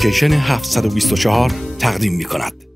اپلیکیشن 724 تقدیم می کند.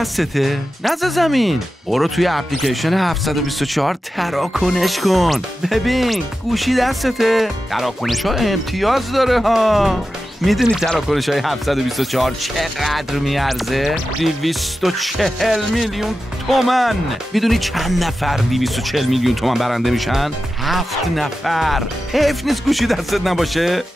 دستته. نز زمین. برو توی اپلیکیشن 724 تراکنش کن. ببین گوشی دستته. تراکنش ها امتیاز داره ها. می‌دونی تراکنش های 724 چقدر میارزه؟ 240 میلیون تومن می‌دونی چند نفر 240 میلیون تومن برنده میشن؟ هفت نفر. حیف نیست گوشی دستت نباشه؟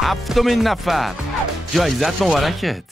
هفتمین نفر. جایزت مبارکت.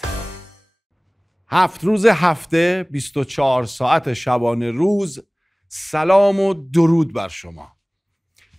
هفت روز هفته 24 ساعت شبانه روز. سلام و درود بر شما.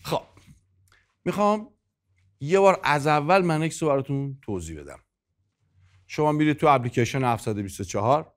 خب می‌خوام یه بار از اول منکس رو براتون توضیح بدم. شما میرید تو اپلیکیشن 724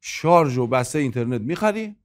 شارژ و بسته اینترنت می‌خری.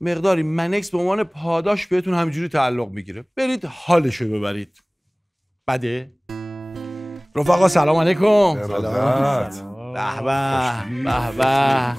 مقداری منکس به عنوان پاداش بهتون همینجوری تعلق می‌گیره. برید حالشو ببرید. بده. رفقا سلام علیکم. به به به به.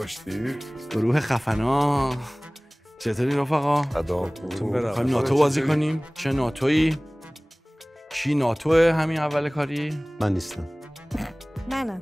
گروه خفنا. چطوری رفقا؟ می‌خوایم ناتو بازی کنیم. چه ناتویی؟ کی ناتوه همین اول کاری؟ من نیستم. نه نه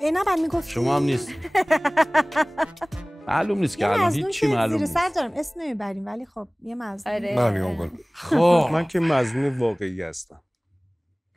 ای نه بعد می‌گفت شما هم نیست. معلوم نیست که الان مظنون هیچ چی معلوم نیست. سر دارم. اسم نمی‌بریم ولی خب یه مظنون آره. من کنم خب. من که مزنون واقعی هستم.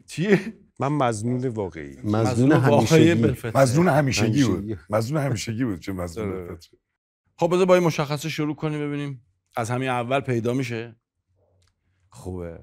چیه؟ من مزنون واقعی. مزنون واقعی همیشگی. مزنون همیشگی بود. مزنون همیشگی بود چه مزنون آره. خب بذار با این مشخصه شروع کنیم ببینیم از همین اول پیدا میشه. خوبه.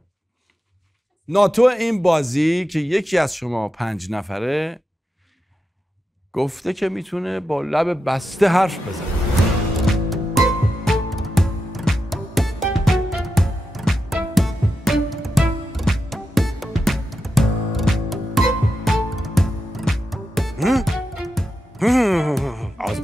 ناتو این بازی که یکی از شما پنج نفره گفته که می‌تونه با لب بسته حرف بزنه.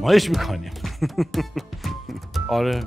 آزمایش می‌کنیم. آره.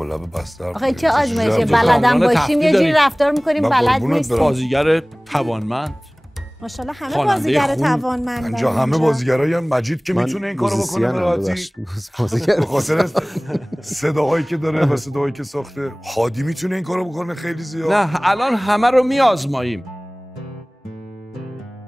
لب بسته حرف آخه چه اینجا بلدم باشیم یه جوری. رفتار می‌کنیم بلد نیست. بازیگر توانمند. ماشاءالله همه بازیگر خوب. توانمندن اینجا همه بازیگرایان مجید که می‌تونه این کارو بکنه به راحتی. بازیگر. به خاطر صداهایی که داره و صداهایی که ساخته. هادی می‌تونه این کارو بکنه خیلی زیاد. نه الان همه رو میآزماییم.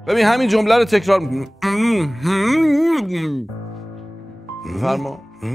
ببین همین جمله رو تکرار می‌کنیم فرما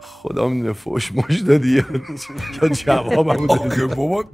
خدا می‌دونه فوش مش دادی. یا جوابمو دادی. بابا. خب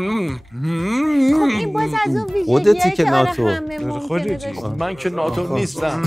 این باز از اون ویژگیه که آره ناتو. همه ممکنه خودتی. داشته من که ناتو نیستم.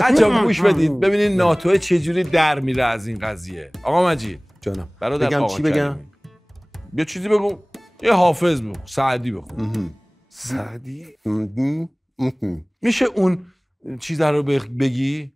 بچه گوش بدید. ببینید ناتو چجوری در میره از این قضیه. آقا مجید. جانم. برادر بگم آقا چی بگم. یه چیزی بگو. یه حافظ بگو. سعدی بخون. سعدی. میشه اون چیز رو بگی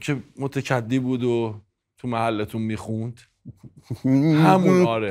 که متکدی بود و تو محلتون می‌خوند همون آره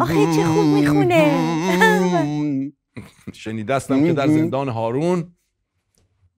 آخه چه خوب می‌خونه شنیدستم که در زندان هارون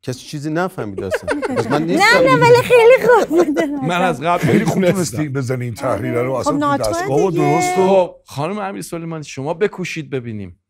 کسی چیزی نفهمید اصلا. من نه نیستم. نه ولی خیلی خوب بوده من از قبل خیلی خوب. تونستی بزنی این تحریره رو. اصلا خب ناتوه دستگاه و. درست و خب خانم امیر سلیمانی شما بکوشید ببینیم.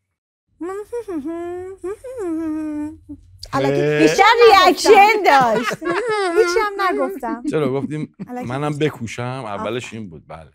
الکی بیشتر ریاکشن داشت. هیچی هم نگفتم. چرا گفتیم؟ منم بکوشم. اولش این بود بله.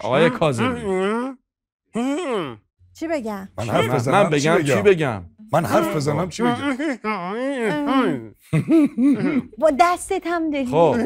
آقای کاظمی. چی بگم؟ من بگم چی بگم؟ من حرف بزنم چی بگم با دستت هم داری. خب.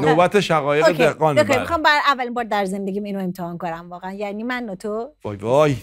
نوبت شقایق دقانه اوکی بله. می‌خوام بر اولین بار در زندگیم اینو امتحان کنم واقعا. یعنی من و تو. وای وای.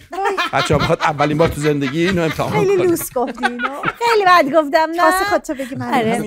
بچه ها می‌خواد اولین بار تو زندگی اینو امتحان خیلی کنه. لوس گفتی اینو. خیلی بد گفتم نه؟ خواستی خودتو بگی من. آره.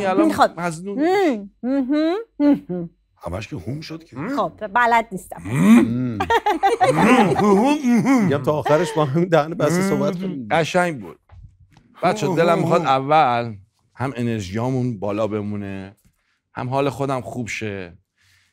مهم. مهم. همش که هوم شد که. خب بلد نیستم. میگم تا آخرش با هم دهن بسته صحبت کنیم. قشنگ بود. بچه دلم می‌خواد اول هم انرژیامون بالا بمونه هم حال خودم خوب شه.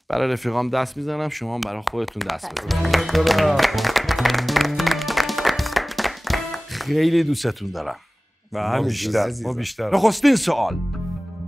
برای رفیقام دست می‌زنم شما هم برای خودتون دست بزنید. خیلی دوستتون دارم. و ما همین بیشتر. ما بیشتر. نخستین سوال.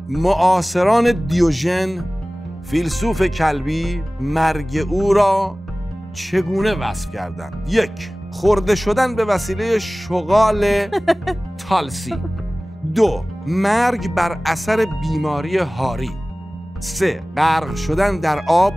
معاصران دیوژن فیلسوف کلبی مرگ او را چگونه وصف کردند؟ یک خورده شدن به وسیله شغال تالسی. دو مرگ بر اثر بیماری هاری. سه غرق شدن در آب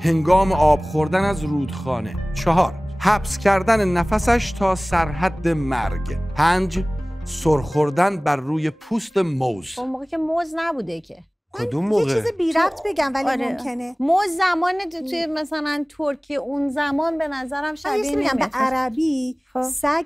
هنگام آب خوردن از رودخانه. چهار حبس کردن نفسش تا سرحد مرگ. پنج سرخوردن بر روی پوست موز. اون موقع که موز نبوده که. کدوم یه موقع؟ چیز بی ربط بگم ولی آره. ممکنه. موز زمان تو- توی مثلا ترکیه اون زمان به نظرم یه شبیه میگم به. عربی خب. سگ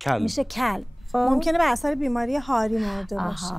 کل میشه کلب. خب. ممکنه بر اثر بیماری هاری مرده باشه.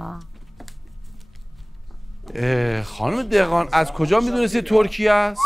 خانم دقان از کجا می‌دونستی ترکیه است؟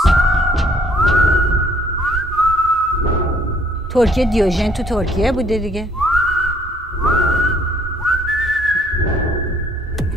ترکیه دیوژن تو ترکیه بوده دیگه.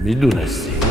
می‌دونستی.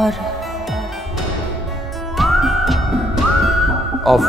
آره. آف.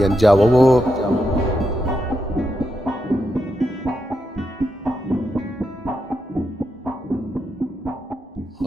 یعنی جوابو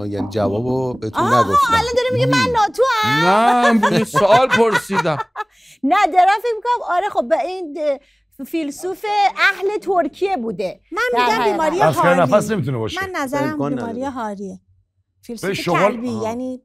یعنی جوابو بهتون نگفتم. الان داره میگه من ناتو هم نه یه سوال پرسیدم. نه دارم فکر می‌کنم آره خب به این فیلسوف اهل ترکیه بوده من میگم. بیماری هاری نفس نمی‌تونه باشه من نظرم بیماری. هاریه فیلسوف شغال- کلبی. یعنی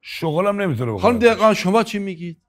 شغلم نمی‌تونه خانم بکنه دقان شما چی میگید؟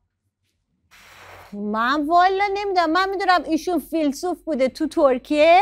من والا نمی‌دونم من می‌دونم ایشون فیلسوف بوده تو ترکیه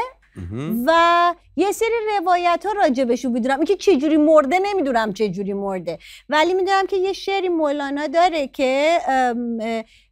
و یه سری روایت ها راجبشون می‌دونم. اینکه چجوری مرده نمی‌دونم چجوری مرده. ولی می‌دونم که یه شعری مولانا داره که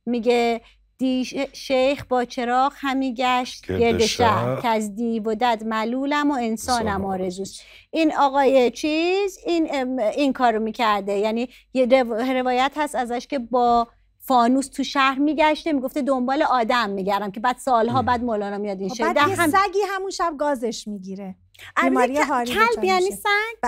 میگه دی ش- شیخ با چراغ همی گشت گرد شهر. که از دیو و دد ملولم و انسانم آرزوست. این آقای چیز این این کارو می‌کرده. یعنی یه رو- روایت هست ازش که با فانوس تو شهر میگشته می‌گفته دنبال آدم میگردم که بعد سالها بعد مولانا میاد این خب شعر بعد یه هم سگی همون شب گازش می‌گیره. بیماری البته هاری کلب یعنی. سگ؟ به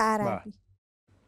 عربی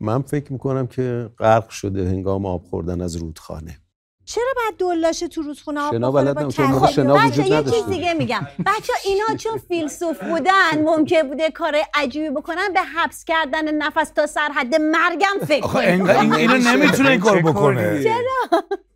من فکر می‌کنم که غرق شده هنگام آب خوردن از رودخانه. چرا بعد دلاشه تو رودخونه آب شنا بلد چون شنا وجود یه. چیز دیگه میگم. بچه اینا چون فیلسوف بودن ممکن بوده کار عجیبی بکنن به حبس کردن نفس تا سرحد مرگم فکر آخه اینو نمی‌تونه این کارو چه بکنه. کاریه؟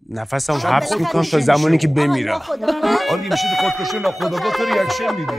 نفسم خب، حبس می‌کنم تا. زمانی که بمیرم. آن میشه خودکشی ناخودآگاه تو reaction میدی.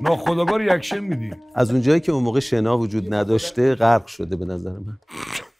ناخودآگاه reaction میدی. از اونجایی که اون موقع شنا وجود نداشته غرق شده به نظر من.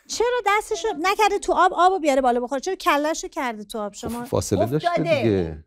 چرا دستشو نکرده تو آب آبو بیاره بالا بخوره؟ چرا کلهشو کرده تو آب؟ شما فاصله داشته. دیگه.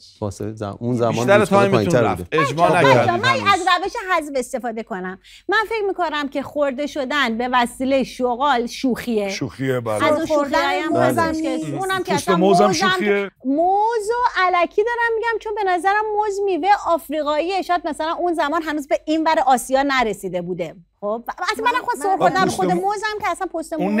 فاصله زم... اون زمان بیشتر time تون رفت. اجماع نکردید من. از روش حذف استفاده کنم. من فکر می‌کنم که خورده شدن به وسیله شغال شوخیه. شوخیه بله. از اون خوردن موزم. اونم که اصلا موزم شوخیه. موز و علکی دارم میگم چون به نظرم موز میوه آفریقاییه. شاید مثلا اون زمان هنوز به این ور آسیا نرسیده بوده. خب؟ اصلا من خواست سر پوست خود مو- موزم که اصلا پوست موز اون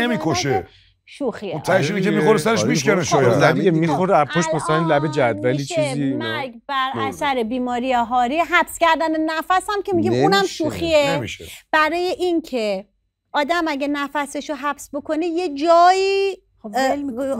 نمی‌کشه. شوخیه تهش اینه که می‌خوره سرش آره، میشکنه شاید آره. دیگه می‌خوره پشت مثلا لب جدولی چیزی اینا مرگ بر مرده. اثر بیماری هاری حبس کردن نفس هم که میگیم اونم. شوخیه نمیشه برای اینکه آدم اگه نفسش رو حبس بکنه یه جایی خب.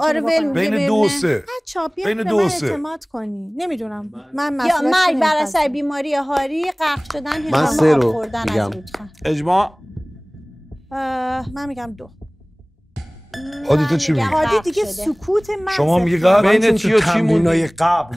آره ول. بین دو سه بین دو سه. اعتماد کنی نمی‌دونم من یا مرگ بر. اثر بیماری هاری غرق شدن من هنگام سه رو خوردن از میگم. رودخانه اجماع من میگم دو عادی تو چی میگی؟ هادی دیگه. سکوت من شما میگی قبل؟ بین چی تو و چی؟ قبل.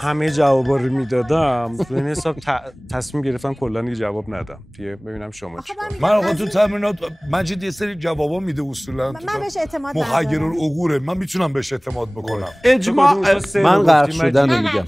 همه جوابا رو می‌دادم. به این حساب ت- تصمیم گرفتم کلا دیگه جواب ندم. دیگه ببینم شما چیکار من آقا تو تمرینات مجید یه سری جوابا میده اصولا. من بهش اعتماد مخیر ندارم. العقوره من می‌تونم بهش اعتماد بکنم. اجماع من غرق شدن رو میگم.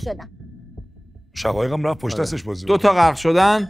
شقایقم رفت پشت دستش بازی دو تا غرق شدن.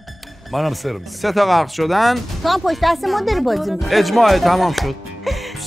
منم سه رو میگم سه تا غرق شدن. تو هم پشت دست ما داری بازی می‌کنی. اجماع تمام شد.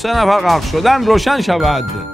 سه نفر غرق شدن روشن شود.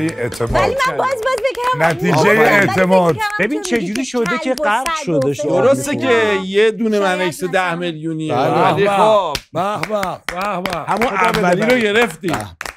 نتیجه ولی اعتماد من باز باز بگم نتیجه اعتماد ببین چجوری شده که غرق شده شد. درسته که یه دونه منکس ده میلیونیه بله. ولی خب به به به به همون اولی رو. گرفتی.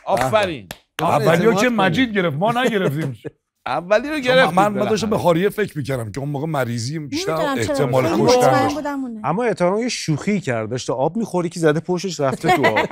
آفرین اولی رو که. مجید گرفت ما نگرفتیم اولی رو چون گرفتی من من داشتم به خاریه فکر می‌کردم که اون موقع مریضی بیشتر. احتمال کشتن داشت اونه. اما احتمال یه شوخی کرد داشته آب می‌خوری که زده پشتش رفته تو آب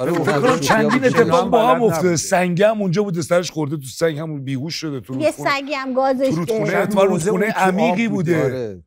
آره چندین بود. اتفاق با هم افتاده. سنگ هم اونجا بوده سرش خورده تو سنگ همون بیهوش شده تو یه رودخونه سگی هم گازش تو رودخونه گرفت. اتفاق رودخونه عمیقی بوده. آره.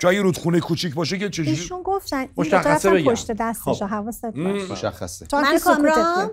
جای رودخونه کوچیک باشه که چجوری ایشون گفتن این مشخصه بگم. پشت دستش حواست باشه مشخصه هم من کامران؟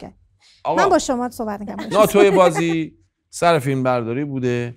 آقا من با شما صحبت نکنم ناتوی بازی سر فیلم برداری بوده.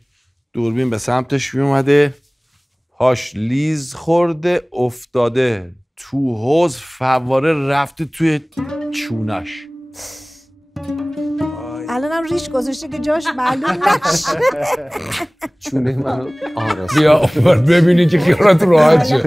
دوربین به سمتش میومده پاش لیز خورده افتاده تو حوز فواره رفته توی چونش. الانم ریش گذاشته که جاش معلوم نشه. چونه منو آراست. بیا ببینی که خیالات راحت شه.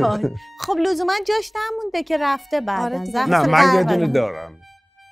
خب لزوما جاش نمونده که رفته بعدا. آره نه من یه. دونه دارم.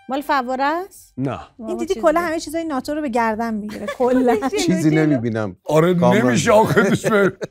مال فواره است نه این دیدی کلا همه چیزای ناتو رو به گردن می‌گیره کلا. چیزی نمی‌بینم. آره. نمیشه آخه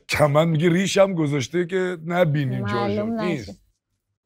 کمن میگه ریشم گذاشته که نبینیم جاشو. نیست.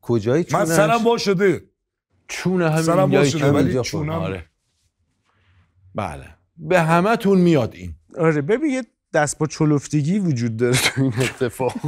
کجای من چونش؟ سرم وا شده. چونه همین سرم که شده ولی چونم. آره. بله. به همه تون میاد این. آره ببین یه دست با چلفتگی وجود داره تو این اتفاق.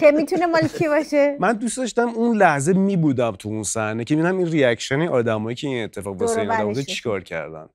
که می‌تونه مال کی باشه؟ من دوست داشتم اون لحظه می بودم تو اون صحنه که ببینم این ریاکشن آدمایی که این اتفاق واسه این آدم. چیکار کردن؟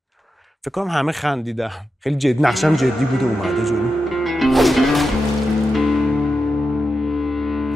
فکر کنم همه خندیدن. خیلی جدی نقشم جدی بوده اومده جلو.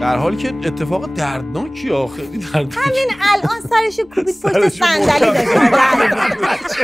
در حالی که اتفاق دردناکی ها خیلی دردناک. این الان سرش کوبید پشت صندلی داشت.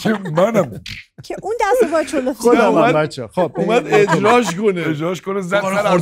که منم. که اون دست با چلو خودم هم اومد- بچه خب اومد اجراش کنه. اجراش کنه زد سر.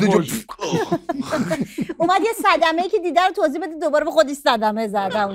اومد یه صدمه ای که دیده رو توضیح بده دوباره به خودش صدمه زدم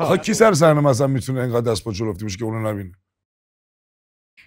اون. کی سر صحنه مثلا می‌تونه اینقدر دست پا چلفتی باشه که اونو نبینه؟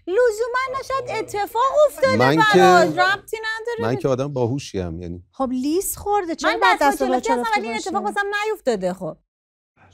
لزوما نشد اتفاق افتاده من که- ربطی نداره من که آدم باهوشی هم یعنی. خب لیس خورده. چرا من بعد دست هستم چلفتی ولی این؟ اتفاق واسم نیفتاده خب.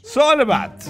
سوال بعد.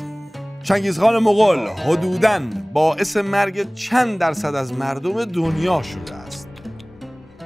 چنگیزخان مغول حدوداً باعث مرگ چند درصد از مردم دنیا شده است.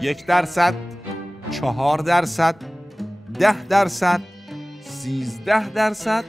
یک درصد چهار درصد ده درصد سیزده درصد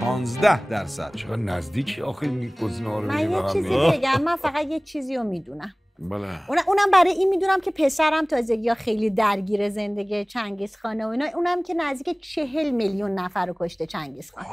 پانزده درصد چقدر نزدیکی آخه این گزینه ها رو من یه چیزی. بگم من فقط یه چیزی رو می‌دونم بله. اون- اونم برای این می‌دونم که پسرم تازگی ها خیلی درگیر زندگی چنگیز خانه و اینا. اونم که نزدیک چهل میلیون نفر رو کشته چنگیز خان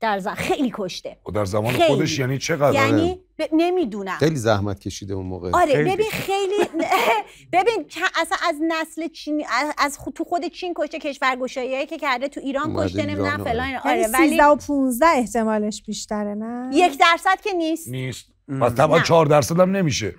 در زن خیلی کشته. و در زمان خیلی. خودش یعنی چقدر یعنی ب... نمی‌دونم. خیلی زحمت کشیده اون موقع. آره خیلی. ببین خیلی ببین که اصلا از نسل چینی از- خود- تو خود چین کشته کشورگشایی که کرده تو ایران کشته نمی‌دونم ایران، فلان یعنی آره ولی 13 و 15 احتمالش بیشتره نه؟ یک درصد که نیست. نیست. پس طبعا نه. چهار درصد هم نمیشه.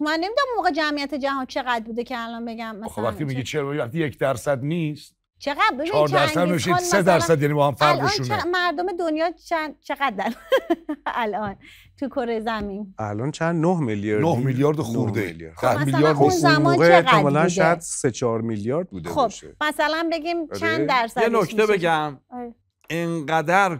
من نمی‌دونم موقع جمعیت جهان چقدر بوده که الان بگم آخه مثلا وقتی میگی چرا وقتی یک درصد نیست چقدر؟ ببین چهار درصد چنگیز میشه خان سه مثلا درصد یعنی با هم الان فرقشونه چق- مردم دنیا چند چقدر الان؟ تو کره زمین. الان چند؟ 9 میلیارد. 9 میلیارد خورده. میلیارد. خب میلیارد اون. زمان موقع چقدر؟ شاید 3 4 میلیارد بوده خب باشه. مثلا بگیم آره. چند درصد یه نکته بگم. آره. انقدر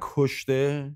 کشته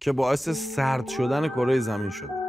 که باعث سرد شدن کره زمین شده.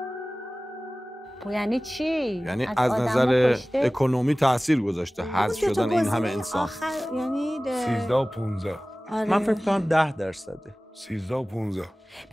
یعنی چی؟ یعنی از, آدما نظر کشته؟ اکونومی تاثیر گذاشته حذف شدن این همه انسان. آخر یعنی ده- 13 و 15 آره. من فکر کنم 10 درصده. 13 و 15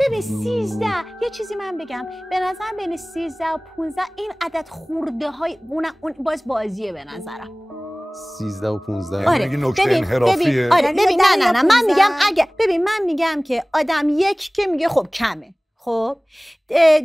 ببین 13 یه چیزی من بگم. به نظر بین 13 و 15 این عدد خورده های اون, باز بازیه به نظرم. 13 و 15 آره. آره. میگی نکته ببین انحرافیه. ببین آره. یعنی ببین ده نه نه یا نه. من 15. میگم اگه ببین من میگم که آدم یک که میگه خب کمه. خب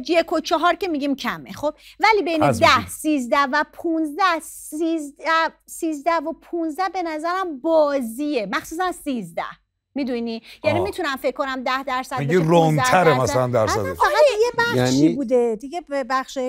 یک و چهار که میگیم کمه خب ولی بین ده. سیزده و پونزده سیزده, سیزده و پونزده به نظرم بازیه مخصوصا سیزده می‌دونی یعنی آه. می‌تونم فکر کنم ده درصد 15 رونتره درصد. مثلا درصدش فقط یه بخشی یعنی- بوده دیگه به بخش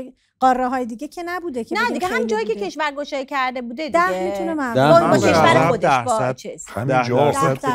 قاره های دیگه که نبوده که نه دیگه هم جایی که. کشور گشایی کرده بوده دیگه. ده می‌تونه ده با, کشور خودش با همین جا.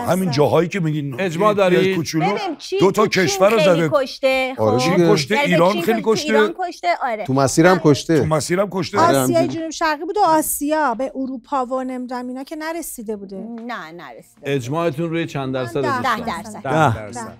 همین جاهایی که میگین اجماع داری؟ کوچولو. دو تا تو کشور رو خیلی زده. کشته. آره خب؟ کشته یعنی به ایران خیلی تو کشته. ایران کشته آره. تو مسیرم تو کشته. مسیرم کشته. آره. آسیای همینجوری. جنوب شرقی بود و آسیا به اروپا و نمی‌دونم اینا که نرسیده بوده. نه نرسیده اجماعتون روی چند درصد ده. درصد. ده. درصد.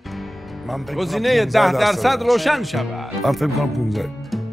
من فکر کنم گزینه 15 ده درصد. روشن شود. من فکر کنم 15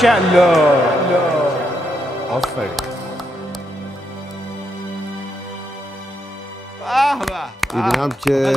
کلا آفرین. می‌بینم که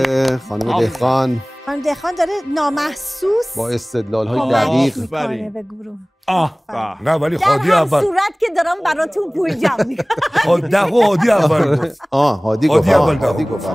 خانم دهقان. خانم دهخان داره نامحسوس با استدلال های دقیق. به گروه. آه. به. نه ولی خادی اول صورت که دارم براتون پول جمع می‌کنم. ده و هادی اول گفت. آه هادی گفت. هادی. گفت.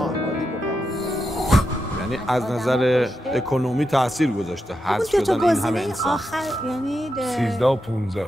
از نظر اکنومی تاثیر گذاشته. حذف شدن این همه انسان. آخر یعنی ده- 13 و 15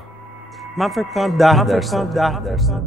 من فکر کنم ده درصد. ده درصد.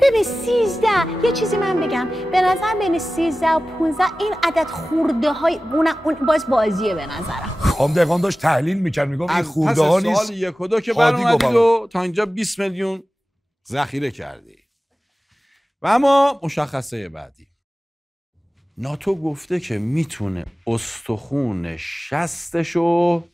ببین سیزده یه چیزی من بگم. به نظر بین سیزده و پونزده این عدد خورده های اون, باز بازیه به نظرم. خام دقیقان داشت تحلیل می‌کرد می‌گفت این خورده پس ها سوال نیست یک و دو که گفت و تا اینجا 20 میلیون ذخیره کردی. و اما مشخصه بعدی. ناتو گفته که می‌تونه استخون شستشو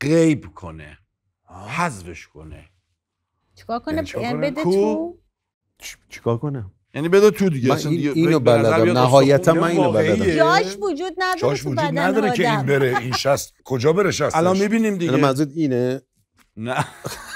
غیب کنه حذفش کنه. چیکار کنه؟ یعنی یعنی کنه؟ بده کو؟ تو؟ چیکار کنم یعنی بده تو دیگه. من اصلا این- اینو به نظر بلدم. نهایتا من اینو. بلدم. جاش وجود نداره جاش تو وجود بدن نداره که این. بره. این شست کجا بره شستش؟ الان می‌بینیم دیگه. یعنی منظور اینه؟ نه.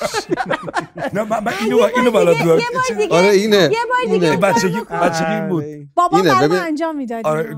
نه من, من اینو اینو بلد بودم یه بار دیگه آره اینه یه بار دیگه. بچگی بچگی این بود بابا اینه،. انجام می‌دادیم آره.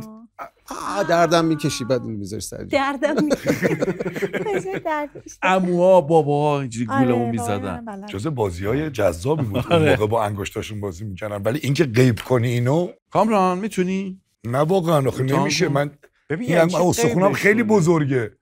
آه دردم می‌کشی بعد اینو می‌ذاری سر. دردم می‌کنه. دردش. اموها بابا اینجوری آره، گولمون بابا می‌زدن منم بلد. جز بازی های جذابی بود آره. اون موقع با انگشتاشون بازی می‌کنن ولی اینکه غیب کنی اینو کامران می‌تونی نه واقعا آخه نمیشه. من ببین این یعنی خیلی؟ بزرگه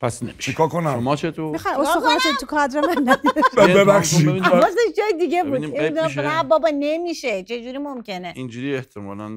پس نمیشه چیکار کنم؟ شما چطور می‌خوای استخوانت تو کادر من ببخشید. واسه جای دیگه بود؟ نه بابا نمیشه. چجوری ممکنه؟ اینجوری احتمالاً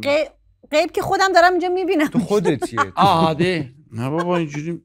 غیب که خودم دارم اینجا می‌بینم. تو خودتیه آهاده نه بابا اینجوری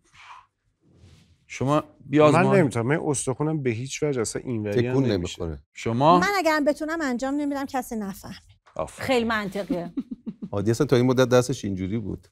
شما من بیازمان نمی‌تونم. من استخونم به هیچ وجه اصلا این وری تکون نمیشه. نمی‌خوره. شما؟ من اگرم بتونم انجام نمیدم کسی نفهم آفرین. خیلی منطقیه. هادی اصلا تا این مدت دستش اینجوری بود.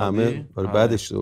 همه؟ برای آره. بعدش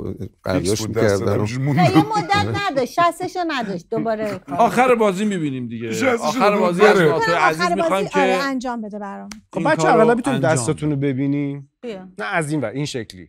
قریاش می‌کردن نه. یه مدت نداشت. شستشو نداشت. دوباره. آخر بازی می‌بینیم دیگه. آخر بازی از بره. ناتو عزیز آخر می‌خوایم بازی آره که انجام بده برام. خب بچه اولا می‌تونیم انجام دستاتون رو ببینیم. بیا. نه از این ور این شکلی.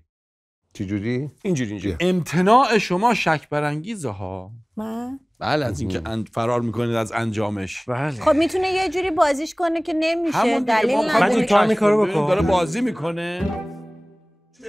چجوری؟ اینجوری اینجوری. امتناع شما شک برانگیزه ها. من؟ بله از اینکه ان- فرار می‌کنید از انجامش. بله. خب می‌تونه یه جوری بازیش کنه که نمیشه. دلیل من نداره این کارو. بکن. داره بازی می‌کنه.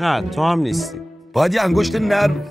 نه تو هم نیستی. باید یه انگشت نرم.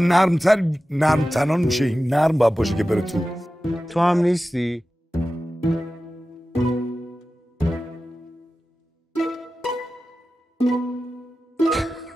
نرمتر نرمتنان میشه. این نرم باید باشه که بره تو. تو هم نیستی؟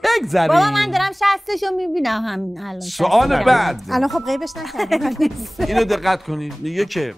بگذاریم بابا من دارم شستشو می‌بینم همین الان. سوال. بعد. الان خب غیبش نکردم. اینو دقت کنید میگه که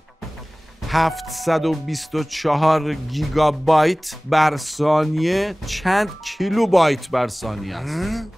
724 گیگابایت بر ثانیه. چند کیلو بایت بر ثانیه است؟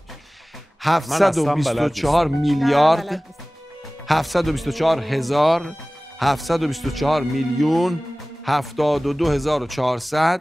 اصلا بلد 724 نه، میلیارد. بلد نیستم. 724 هزار. 724 میلیون. 72400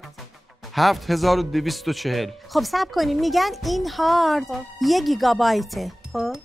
7240 خب سب کنیم. میگن این هارد یه گیگابایته. خب؟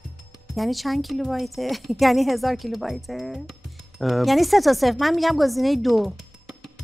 یعنی چند کیلو بایته یعنی هزار کیلو بایته اه، یعنی سه تا صفر. من میگم گزینه دو.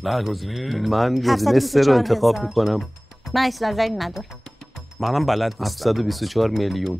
نه گزینه من گزینه سه رو 724 انتخاب. می‌کنم. من هیچ نظری ندارم. منم بلد نیستم. 724 میلیون.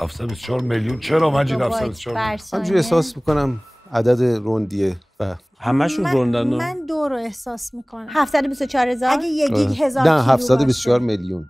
724 میلیون. چرا مجید دو بایت 724 بر میلیون؟ همجوری احساس می‌کنم عدد روندیه و همشون من, روندن من دو رو احساس می‌کنم. 724 هزار؟ اگه یه گیگ هزار نه کیلو 724 باشه. میلیون.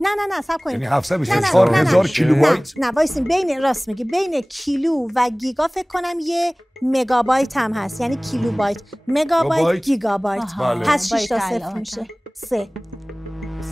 نه نه نه صبر کنیم. یعنی نه، نه، 724 نه، نه، نه. وایسین بین راست میگی بین کیلو و گیگا فکر کنم یه مگابایت هم هست. یعنی کیلو بایت مگابایت؟ گیگابایت. آها. بله. پس 6 تا صفر. میشه. سه.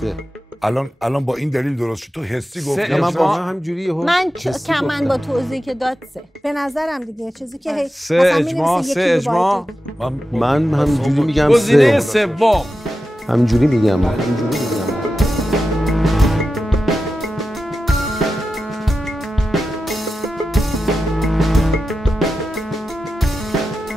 سه. الان الان با این دلیل درست شد. تو حسی گفتی. نه من اجماع. واقعا همجوری یهو من کمن گفتم. با توضیحی که داد سه. به نظرم دیگه چیزی که هی سه اجماع سه کیلوبایت. اجماع. من من همجوری میگم گزینه سه. سوم. همجوری میگم. همجوری میگم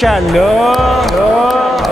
کلا.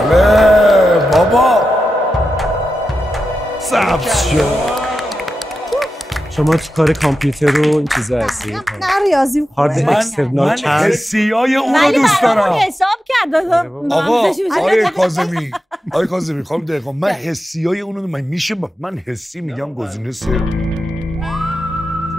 بله بابا. سبز شد. شما تو کار کامپیوتر و این چیزا هستی؟ نه نه ریاضی هارد. من اکسترنال من چند؟ حسی های اون رو ولی دوست دارم. حساب کرد آقا مغزش می‌زنه. آقای کاظمی آقای کاظمی خانم دقیقا من حسی های اون رو من میشه با- من حسی میگم گزینه سه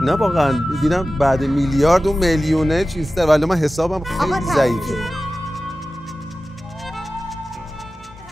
نه واقعا. دیدم بعد میلیارد و میلیونه چیزتر. ولی من حسابم خیلی آقا ضعیفه.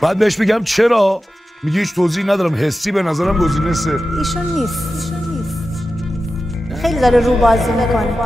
بعد بهش بگم چرا؟ میگه هیچ توضیح ندارم. حسی به نظرم گزینه سه ایشون نیست. ایشون نیست. خیلی داره رو بازی می‌کنه.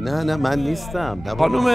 نه نه من نیستم. خانم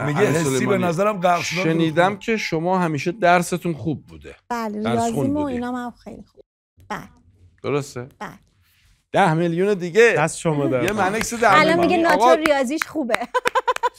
میگه حسی به نظرم غرق شدن شنیدم که شما همیشه درستون خوب بوده. بله درس خون ریاضی و. اینا هم خیلی خوب. بله. درسته؟ بله. ده میلیون دیگه. دست شما در یه منکس ده الان میگه. ناتو ریاضیش خوبه.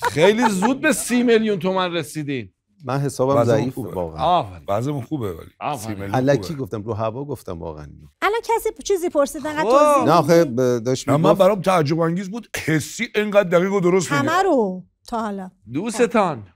خیلی زود به سی میلیون تومن رسیدین. من حسابم خوبه. واقعا. آفرین. بعضمون خوبه ولی. سی میلیون الکی. گفتم؟ رو هوا گفتم واقعا. الان کسی چیزی پرسید انقدر خب. توضیح نه آخه نه من برام تعجب انگیز بود. حسی اینقدر دقیق و درست میگه. همه رو؟ تا حالا. دوستان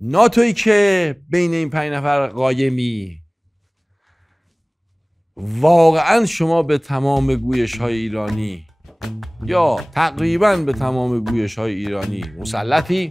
ناتوی که بین این پنج نفر قایمی واقعا شما به تمام گویش های ایرانی یا تقریبا به تمام گویش های ایرانی مسلطی.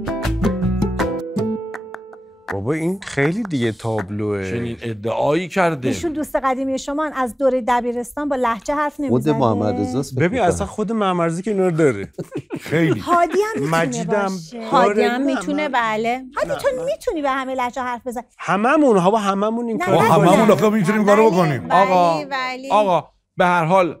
خیلی دیگه تابلوه. چنین ادعایی کرده ایشون دوست قدیمی شما از دوره دبیرستان با لحجه حرف خود نمی‌زنه محمد رضاست فکر ببین. اصلا خود معمرزی که اینا رو داره. خیلی. هادی هم می‌تونه باشه. هادی هم می‌تونه نه، بله. هادی تو می‌تونی به همه لحجه حرف بزنی؟ هممون هوا هممون این کارو. هممون. آخه می‌تونیم کارو بکنیم. آقا ولی آقا به هر حال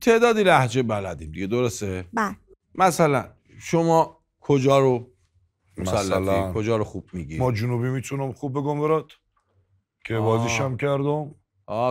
تعدادی لحجه بلدیم دیگه درسته؟ بله. مثلا شما کجا رو مثلا؟ کجا رو خوب میگی؟ ما جنوبی می‌تونم خوب بگم برات که آه. بازیشم کردم.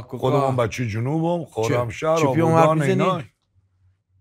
خودم بچه جنوبم خودم شهر چپی اون حرف آبادان می‌زنی؟ اینا.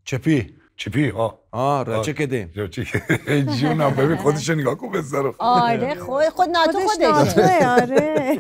چپی؟ چپی آه. آه رچه کدیم؟ یا چی جونم ببین خودش نگاه کن بزرو آره خود خود ناتو خودش ناتوه آره.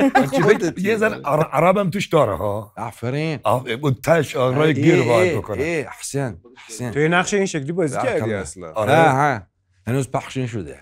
یه ذره عر- عربم توش داره ها. آفرین آه، اون تش آرای گیر ای- باید ای- بکنه. ای، احسن احسن. توی نقش این شکلی بازی کردی. اصلا. آره. هنوز پخش نشده.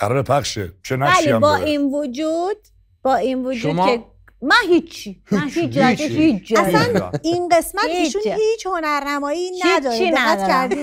قرار پخشه چه نقشی هم با داره؟ این وجود با این وجود شما- که من هیچی. من هیچ. هیچ جایی اصلا این قسمت هیچ. ایشون هیچ هنرنمایی نداره. دقت. کردی؟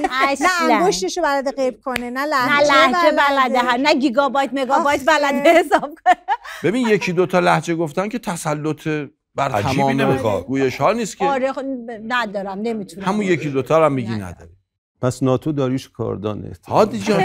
نه. انگشتشو بلده قیب کنه نه نه لحجه لحجه بلده. هر نه گیگابایت مگابایت. بلده. حساب کنه ببین یکی دو تا لحجه گفتن که تسلط بر تمام. گویش ها نیست که آره خب ندارم. نمی‌تونم همون یکی دو تا رو هم میگی نداری پس ناتو داریوش کاردانه. هادی جان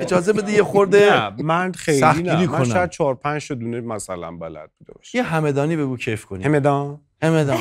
اجازه بده یه خورده نه من خیلی نه. من. شاید چهار پنج تا دونه مثلا بلد بوده باشه یه همدانی بگو کیف کنی همدان؟ همدان.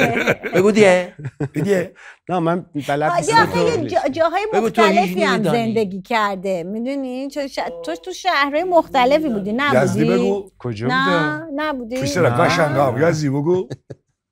بگو دیگه. دیگه. نه من بلد نیستم. آخه یه خیلی. جاهای مختلفی هم. زندگی کرده می‌دونی؟ تو ش... تو تو شهرهای مختلفی بودی یزدی نبودی؟ بگو. کجا نه بوده نبودی. پسر قشنگ هم یزدی بگو.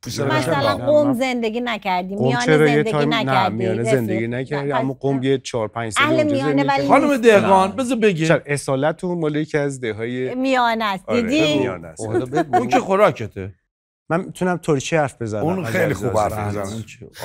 مثلا قوم زندگی نکردی میانه زندگی تایم نه نکردی میانه. زندگی نکردی اما قم یه چهار پنج سال اهل اونجا میانه زندگی ولی. خانم. دهقان بذار بگه چرا اصالتون مال یکی از دههای میانه است آره، دیدی میانه است. اون که خوراکته من می‌تونم ترکی حرف بزنم اون خیلی خوب حرف. می‌زنه.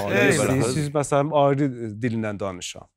آره، چیز مثلا آری دیلینن دانشم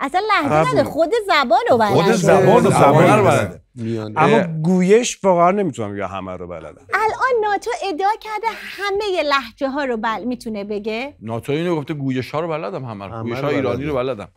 اصلا لحظه خود زبان رو بلده خود زبان و زبان زبان رو بلده. میانه اما گویش واقعا نمی‌تونم بگم همه رو بلدم الان ناتو ادعا کرده همه لحجه ها رو بل می‌تونه بگه. ناتو اینو گفته گویش ها رو بلدم همه رو. همه گویش ها ایرانی. رو بلدم.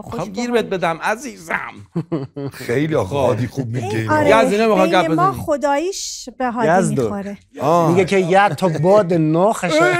خوش گیر. بهت بدم عزیزم. خیلی آقا هادی خوب میگه. آره نمی‌خواد گپ بین ما بزنی. خداییش به هادی یزدو. می‌خوره. میگه که یه تا باد ناخشه.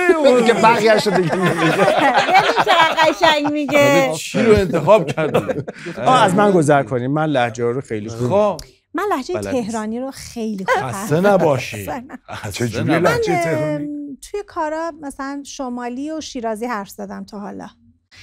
که بقیه‌شو دیگه نمیگه. ببین چقدر قشنگ میگه. چی رو انتخاب کردی؟ آه از من گذر کنیم. من لهجه رو خیلی خوب خب. من لحجه. تهرانی رو خیلی خوب خسته نباشی. چجوری من تهرانی توی کارا مثلا شمالی و شیرازی حرف زدم تا حالا.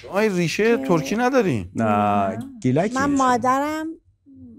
شما این ریشه ترکی نداری؟ نه گیلکی من مادرم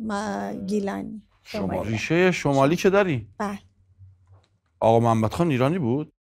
ما- گیلانی شما شمالی. ریشه شمالی که داری؟ بله. آقا محمد خان ایرانی بود؟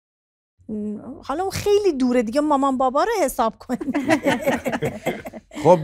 حالا اون خیلی دوره دیگه مامان بابا رو حساب کن خب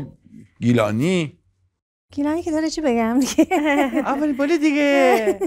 گیلانی؟ گیلانی که داره چی بگم؟ دیگه اولی بالی دیگه.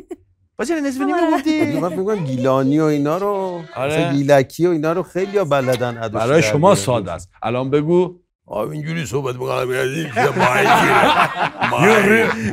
باشه نسبی دیگه نمی‌گفتی من فکر کنم گیلانی و اینا رو آره. گیلکی و اینا رو خیلی ها بلدن ادوش برای شما. ساده است. الان بگو. آه اینجوری صحبت می‌کنم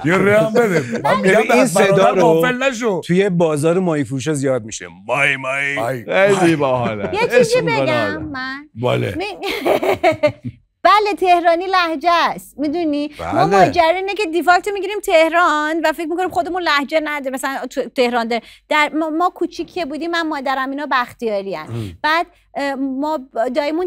یه هم بده من میگم این این صدا رو- توی بازار ماهی فروشا زیاد میشه. مای مای. خیلی باحاله. یه چیزی بگم من. بله. بله تهرانی لهجه است. می‌دونی؟ ما بله. ماجرا اینه که دیفالت می‌گیریم تهران و فکر می‌کنیم خودمون لهجه نده. مثلا تهران داره در ما, ما کوچیک که بودیم من مادرم اینا بختیاری بعد اه، ما دایمون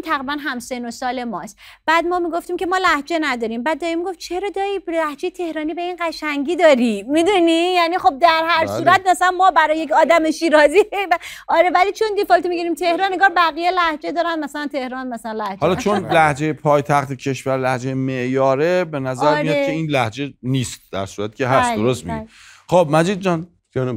تقریبا همسن و سال ماست. بعد ما می‌گفتیم که ما لهجه نداریم. بعد دایی می‌گفت چرا دایی لهجه تهرانی به این قشنگی داری؟ می‌دونی؟ یعنی خب در هر بله. صورت مثلا ما برای یک آدم شیرازی آره ولی چون دیفالت می‌گیریم تهران نگار بقیه لهجه دارن. مثلا تهران مثلا لهجه حالا. چون لحجه پایتخت کشور لحجه معیاره به نظر آره. میاد که این لحجه نیست در صورت که هست. بله، درست بله. میگی خب مجید جان. جانم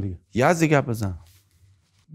بگم یزدی گپ بزن.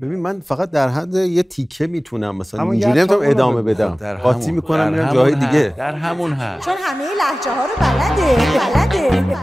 ببین من فقط در حد یه تیکه می‌تونم مثلا اینجوری نمی‌تونم تا ادامه بدم. قاطی می‌کنم میرم جای دیگه. در همون حد. چون همه لحجه ها رو بلده. بلده. بلده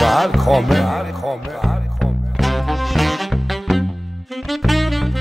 بر کامل کامل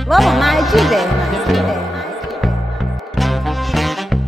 بابا مجیده. مجیده.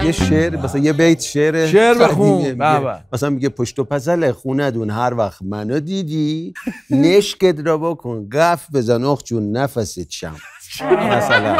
یه شعر مثلا یه بیت شعر شعر بخون. به. مثلا میگه پشت و پسل خونه دون هر وقت منو دیدی نشکت را بکن قف بزن اخ جون نفست شم مثلا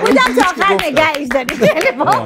بودم تا آخر نگهش.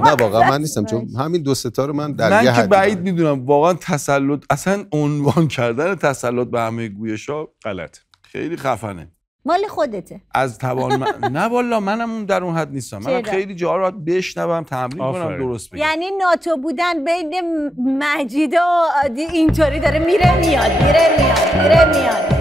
نه واقعا من نیستم چون همین دو ستا رو من در من یه که حدی بعید. می‌دونم واقعا تسلط اصلا عنوان کردن تسلط به همه گویش ها غلط خیلی خفنه مال خودته. از توان من... نه والا منم اون در اون حد نیستم. من؟ خیلی جاها رو بشنوم تمرین کنم. درست بگم. یعنی ناتو بودن بین مجید و عادی اینطوری داره میره میاد میره میاد میره میاد.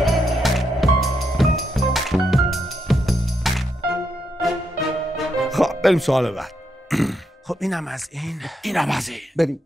خب بریم سوال بعد. خب اینم از این. اینم از این. بریم.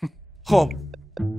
خب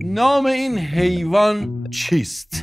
نام این حیوان چیست؟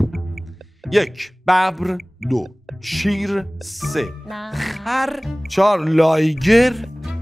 یک ببر دو شیر سه. خر چهار liger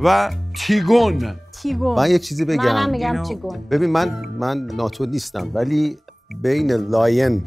و tigon. tigon. من یک چیزی منم بگم میگم اینو- tigon. ببین من من ناتو نیستم ولی بین lion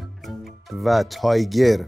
و tiger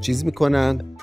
چیز می‌کنن.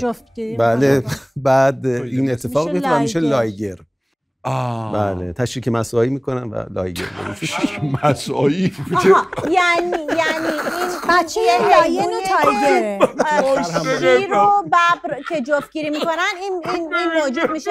جفتگیری بله بعد این اتفاق میفته میشه liger. آه. بله تشریک مساعی می‌کنن و liger مساعی آها یعنی یعنی این بچه یه lion و که شیر و ببر که جفتگیری می‌کنن این این این موجود میشه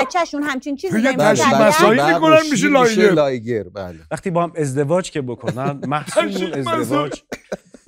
بچهشون همچین چیزی. تشریک طبیعت- مساعی و می‌کنن میشه liger. liger بله. وقتی با هم ازدواج که بکنن محصول ازدواج.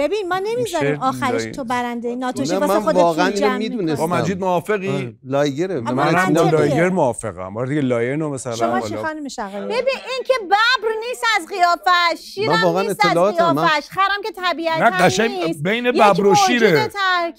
ببین ما نمی‌ذاریم آخرش تو برنده ناتوشی واسه خودت واقعا اینو می‌دونستم. با. مجید موافقی؟ liger ه. اما من. با liger موافقم. آره دیگه lion و مثلا شما چی خانم شقایق؟ ببین این که ببر نیست از قیافش. شیرم واقعا نیست از قیافش. خرم که طبیعتا نه قشنگ نیست. بین ببر و شیره.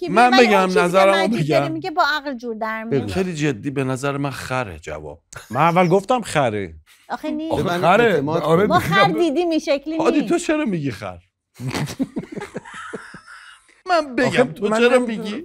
من بگم، نظرمو مجید بگم. میگه با عقل جور در میاد. خیلی جدی به نظر من خره جواب. من اول گفتم خره. آخه نیست. خره. آره. ما خر دیدیم این شکلی عادی تو نیست. چرا میگی خر؟ من بگم تو من چرا. میگی؟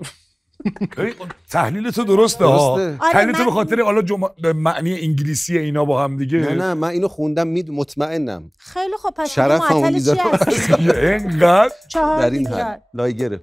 تحلیل تو درسته ها. درسته. آره، تحلیل تو به خاطر حالا جمع... معنی انگلیسی اینا با هم دیگه. نه نه من اینو خوندم مید مطمئنم. خیلی خب پس شرف هم اینقدر در این. حد. لایگره.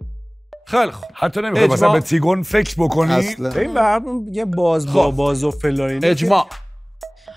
خیلی خوب حتی نمی‌خوای مثلا. به تیگون فکر بکنی؟ اصلا. این یه باز با خب. باز و فلان اجماع.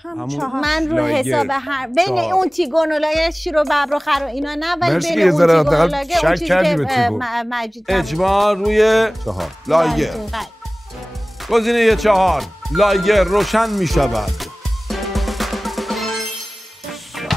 هم چهار. من رو. حساب هر بین. اون تیگون و لاگر شیر و ببر و خر و اینا نه ولی بین اون تیگون و شک اون چیزی کردی که مجید اجماع روی چهار. لایگر بله. گزینه چهار. لایگر روشن می شود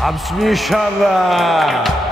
سبز می شود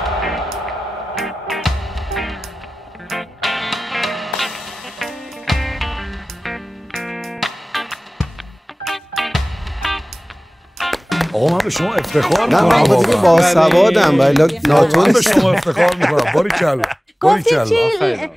آقا من به شما افتخار نه می‌کنم من دیگه واقعا. با سوادم ولی من ناتون به شما افتخار می‌کنم. باریکلا باریکلا گفتی.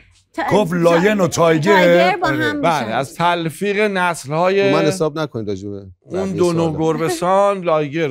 گفت lion و tiger. tiger با هم بله. میشن. از تلفیق نسل های من حساب نکنید راجبه اون دو نوع گربه‌سان liger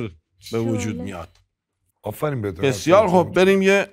به وجود میاد. آفرین بهتون بسیار خب بریم یه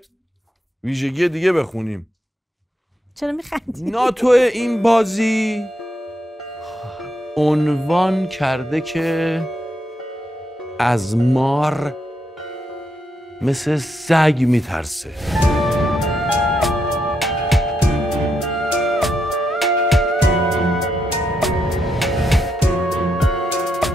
ویژگی دیگه بخونیم. چرا میخندی؟ ناتو این بازی عنوان کرده که از مار مثل سگ میترسه.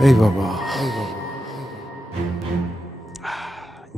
ای بابا.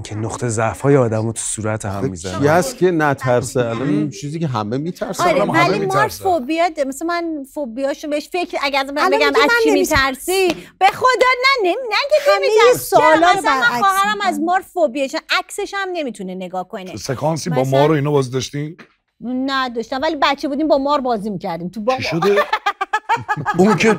اینکه نقطه ضعف های آدم رو تو صورت هم کی می‌زنه هست که نترسه؟ الان چیزی که همه میترسن. آره همه ولی مار می‌ترسن. فوبیا ده. مثل من فوبیاشو بهش فکر اگر من بگم از چی. میترسی؟ به خدا نه نمی نگه همه سوالا مثلا برعکس خواهرم. از مار فوبیا چون عکسش هم نمی‌تونه نگاه کنه. سکانسی با مثلا- ما رو اینا باز داشتین؟ نه داشتم. ولی بچه بودیم با مار بازی می‌کردیم. تو با چی شده؟ اون که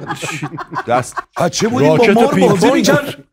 دست بچه بودیم با راکت ما رو پینگ بازی پونگ می‌کرد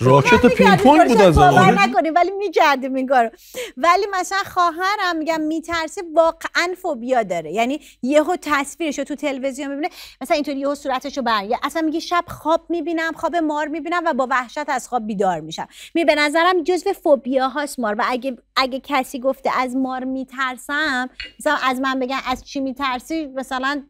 راکت پینگ پونگ بود از باور نکنیم ولی می‌کردیم این کارو. ولی مثلا خواهرم میگم میترسه واقعا فوبیا داره. یعنی یهو تصویرش رو تو تلویزیون می‌بینه مثلا اینطوری یهو صورتش رو بر اصلا میگه شب خواب می‌بینم خواب مار می‌بینم و با وحشت از خواب بیدار میشم. می به نظرم جزو فوبیا هاست مار. و اگه اگه کسی گفته از مار میترسم مثلا از من بگن از چی میترسی مثلا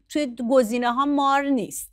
توی گزینه ها مار نیست.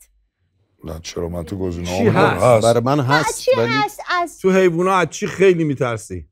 نه چرا من تو گزینه چی هست؟ هست. برای من از هست چی ولی هست؟ از تو حیوونا از چی خیلی میترسی؟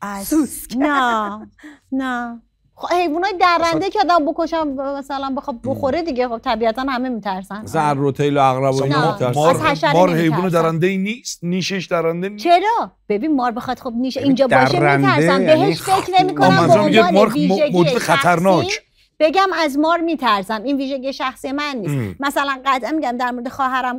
از نه نه. خب حیوانای درنده که آدم بکشم مثلا بخواد بخوره دیگه خب طبیعتا همه میترسن. مثلا الروتیل و اقرب و اینا نه. میترسی مار. حیوان درنده ای نیست؟ نیشش درنده نیست؟ چرا؟ ببین مار بخواد خب نیش اینجا باشه درنده میترسم یعنی بهش فکر نمی آه، کنم به عنوان ویژگی خطرناک. بگم از مار میترسم. این ویژگی شخصی من نیست. ام. مثلا قطعا میگم در مورد خواهرم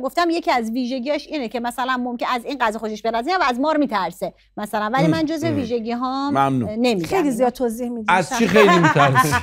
گفتم یکی از ویژگیاش اینه که مثلا ممکن از این غذا خوشش بیاد از این و از مار میترسه. مثلا ولی من جزء ویژگی ها ممنون. نمیگم. خیلی زیاد توضیح میدی. از چی خیلی میترسی؟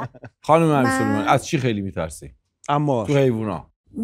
خانم من- از چی خیلی میترسی؟ اما تو حیوونا.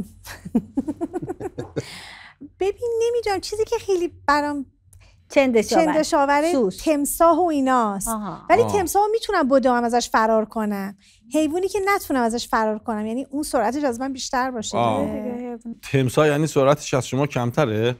ببین نمی‌دونم. چیزی که خیلی برام چندش چندش آوره سوس. تمساه و ایناست. آها. ولی آه. تمساه می‌تونم بدوم ازش فرار کنم. حیوانی که نتونم ازش فرار کنم. یعنی اون سرعتش از من بیشتر باشه آه. دیگه. تمسا یعنی سرعتش از شما کمتره؟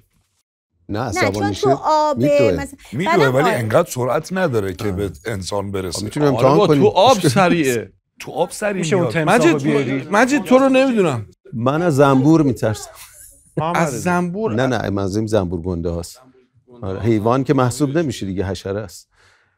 نه نه چون عصبانی تو شه آبه می‌دوه. ولی. انقدر سرعت نداره که به انسان برسه. می‌تونیم آره امتحان با کنیم تو آب سریعه. تو آب سری میشه اون تمساح مجید مجید تو رو نمی‌دونم. من از زنبور میترسم. از زنبور؟ نه نه منظورم زنبور گنده هاست. آره حیوان که محسوب نمیشه دیگه حشره است.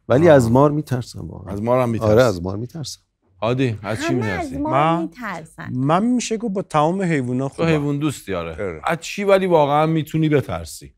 ولی از مار میترسم واقعا. از ما هم میترسی آره از مار میترسم. عادی از چی میترسی؟ ما من- میترسن. من میشه گفت با تمام حیوونا تو خوبم. حیوان دوستی آره. آره. از چی ولی واقعا می‌تونی بترسی؟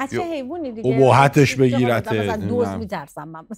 از چه یا- حیوانی دیگه مثلا بگیرته، دوز نمی‌دونم. میترسم من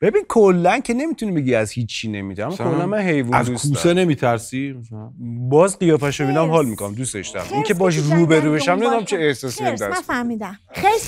ببین کلا که نمی‌تونی بگی از هیچی نمی‌دونم مثلا کلا من حیوان از کوسه نمیترسی مثلا؟ باز قیافش رو ببینم حال. می‌کنم دوستش دارم اینکه که باش تو روبرو جنگل بشم نمی‌دونم چه. احساسی خرس من. فهمیدم خیلی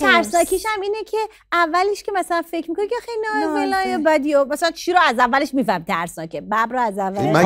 هم اینه که اولش که مثلا فکر می‌کنی که خیلی نازه. ولای بدی و مثلا چی رو از اولش میفهم ترسناکه ببر رو از اولش مگه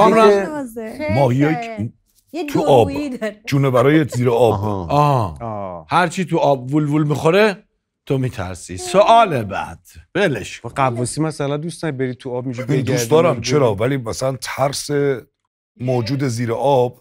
یه تو آب. داره. جونه برای زیر آب. آها. آه. آه. هر چی تو آب وول وول می‌خوره تو میترسی. سوال بعد. بلش و قواسی مثلا دوست نداری بری تو آب میشه دوست دارم چرا؟ ولی مثلا ترس موجود زیر آب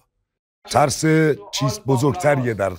ترس چیز بزرگتریه در.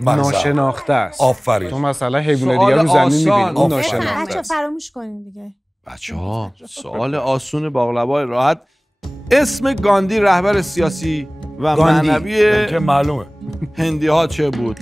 ناشناخته است. تو آفرین مثلا حیوان سوال دیگه رو زمین می‌بینی. اون. ناشناخته بچه است. فراموش کنین دیگه. بچه ها سوال آسون باقلبای راحت. اسم گاندی رهبر سیاسی و گاندی. معنوی که معلومه؟ هندی ها چه بود؟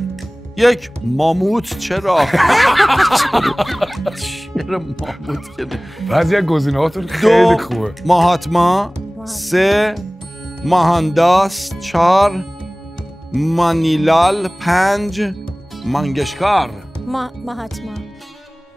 یک ماموت چرا؟ چرا ماموت که؟ بعضی از گزینه هاتون خیلی دو خوبه. ماهاتما سه ماهانداس چهار مانیلال پنج مانگشکار. ما ماهاتما.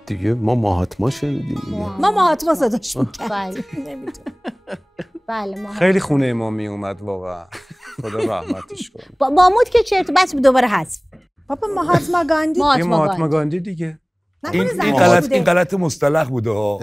دیگه ما ماهاتما شنیدیم. ما ماهاتما صداش می‌کرد بله. نمی‌دونم. بله ما خیلی خونه ما می اومد واقعا. خدا رحمتش کنه. با مامود که چرت بس دوباره حذف. بابا ماهاتما گاندی؟ مهاتما مهاتما گاندی. دیگه. این, غلط بوده. این غلط مصطلح بوده ها.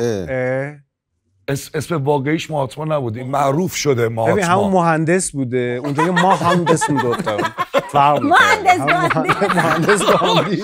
اسم واقعیش مهاتما نبوده این معروف شده ببین همون مهاتما مهندس بوده. اونجا یه مهندس می‌گفتم. فرق. مهندس. مهندس گاندی.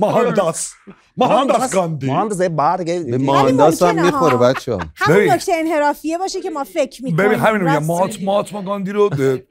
مهندس. مهندس گاندی. مهندس برگ. به ماهانداس هم می‌خوره ها. همون. نکته انحرافیه باشه که ما فکر می‌کنیم. ببین همین میگم. مهاتما گاندی رو ده-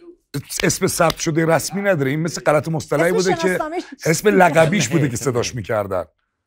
اسم ثبت شده رسمی نداره. این مثل غلط مصطلحی بوده که اسم لقبیش بوده که صداش می‌کردن.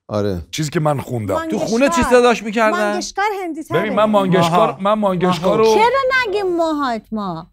آره چیزی که من خوندم تو. خونه چی صداش می‌کردن؟ مانگشکار هندی تره ببین من مانگشکار. من مانگشکار رو چرا نگیم مهاتما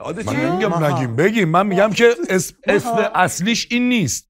عادت من چیه؟ نمیگم. نگیم بگیم من میگم که اسم, اسم اصلیش این نیست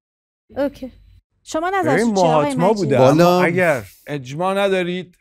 اوکی شما ببین نظرتون چیه آقای مهاتما مجید؟ بوده بالا- اگر اجماع ندارید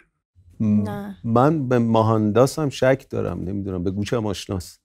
نه. من به ماهانداس هم شک دارم نمی‌دونم به گوشم آشناست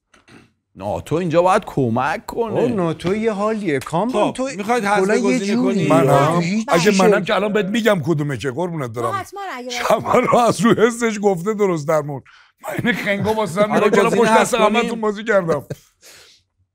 نه تو اینجا باید کمک او کنه ناتو یه حالیه کامران خب، تو می‌خواید حذف گزینه جوری. کنی؟ من آه. هم هیچ اگه. منم که الان بهت میگم کدومه که قربونت دارم ماهاتما رو از رو حسش گفته درست درمون من این خنگا نگاه کردم گزینه پشت دست. همتون بازی کردم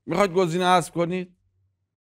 می‌خواید گزینه حذف کنید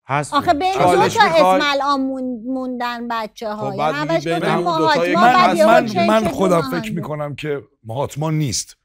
هست آخه بین دو تا؟ اسم الان مون- موندن بچه ها خب، من من, من خودم. فکر می‌کنم که مهاتما نیست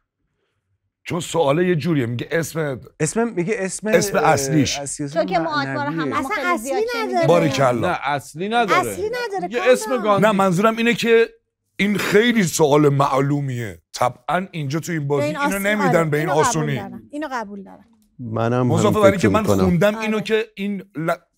چون سوال یه جوریه میگه اسم اسم میگه اسم اسم اصلیش. چون که مهاتما رو هم. اصلا اصلی. نداره. باریکلا نه اصلی نداره اصلی نداره یه. اسم گاندی نه منظورم اینه که این خیلی سوال معلومیه طبعا اینجا تو این بازی این اینو نمیدن آره، به این اینو قبول آسونی دارم. اینو قبول دارم منم همین بر که من می‌کنم خوندم آره. اینو که این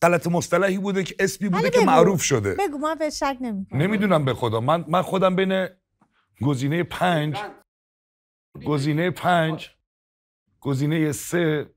غلط مصطلحی بوده که اسمی بوده که. معروف شده بگو ما به شک نمی‌کنم نمی‌دونم به خدا من من خودم بین گزینه پنج گزینه پنج. گزینه سه.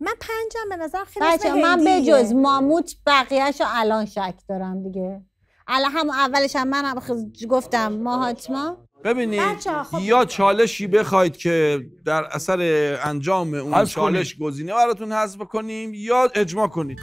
من پنجم به نظر خیلی بچه من هندیه. بجز ماموت بقیهش رو الان شک دارم دیگه. الان هم اولش هم من هم گفتم ماهاتما. ببینید خب- یا چالشی بخواید که در اثر انجام اون چالش گزینه براتون حذف کنیم یا اجماع کنید؟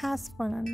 حذف کنن.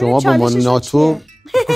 شما با ما ناتو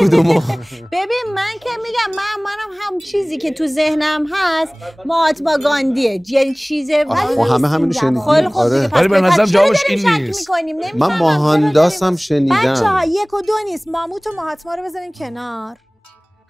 کدوم ببین من که میگم من منم هم چیزی که تو ذهنم هست مهاتما گاندیه یعنی چیزه ولی خب همه همینو شنیدیم. خیلی خوب آره. ولی به نظرم چرا جوابش این نیست. من ماهانداس هم بچه ها شنیدم. یک و دو نیست. ماموت و ماهاتما رو بذاریم کنار.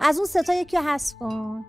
از اون ستا یکی رو حذف کن.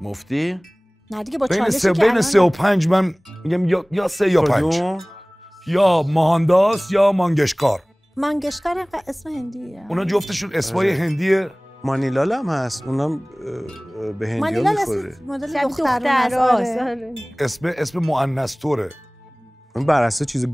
مفتی؟ نه دیگه با بین سه بین سه و پنج من میگم یا, یا سه یا پنج؟ یا ماهانداس یا مانگشکار. اینقدر اسم هندیه. اونا جفتشون اسمای هندی مانیلال هم هست. اونم اه، به هندی مانیلا می‌خوره. اسم مدل دختر آره. آره. اسم اسم مؤنث اون بر اساس چیز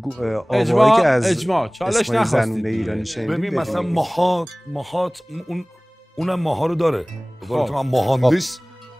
آوایی اجماع که از اجماع. چالش نخواستید. ایرانی ببین مثلا بدونیم. ماهات ماهات اون اونم ماها رو داره. به قول خب.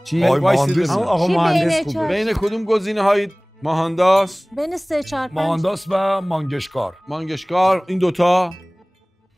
چی؟ وایسید مهندس. همون آقا چی مهندس بین کدوم گزینه های ماهانداس بین سه چهار پنج. ماهانداس و مانگشکار. مانگشکار این دوتا.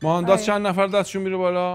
ماهانداس آره. چند نفر دستشون میره بالا؟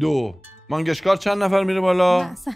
دو. مانگشکار چند نفر میره بالا؟ نه اصلا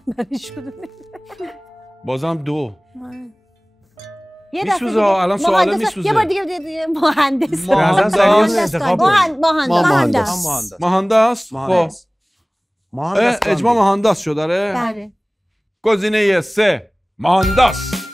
بازم دو. یه میسوزه دفعه ها، دیگه. الان سواله مهندس- میسوزه. یه بار دیگه دیگه- مهندس. مهندس. مهندس. ما مهندس. مهندس خب. مهندس مهندس اجماع. ماهانداس شد داره بله. گزینه سه. ماهانداس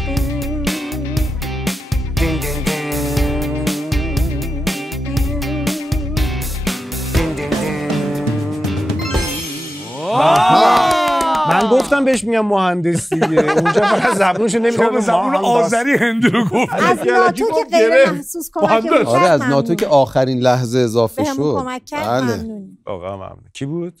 گفتم بهش میگم مهندس دیگه. اونجا فقط زبونشو نمی‌دونم زبون آذری هندی رو گفت از ناتو که غیر. محسوس کمک. آره از ناتو که آخرین لحظه اضافه بهمون شد. کمک کرد بله. ممنونی واقعا ممنون. کی بود؟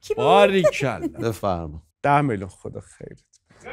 کی بود؟ باریکلا. بفرما. ده میلیون خدا خیرت.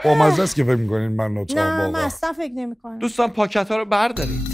با مزه است که فکر می‌کنین من ناتو هم نه من اصلا فکر نمی کنم دوستان پاکت ها رو بردارید.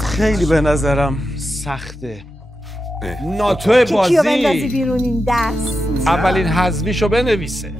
خیلی به نظرم سخته. ناتو که کیو بندازی بازی بیرون این دست؟ اولین حذفیشو بنویسه.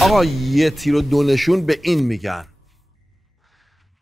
آقا یه تیر و دو نشون به این میگن.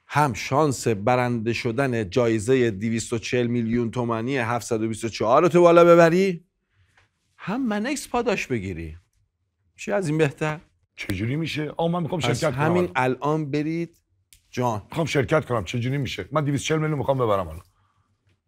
هم شانس برنده شدن جایزه 240 میلیون تومانی 724 رو تو بالا ببری هم منکس پاداش بگیری. چی از این بهتر؟ چجوری میشه؟ آقا من می‌خوام شرکت کنم. همین الان. الان برید. جان. می‌خوام شرکت کنم. چجوری میشه؟ من 240 میلیون می‌خوام ببرم الان.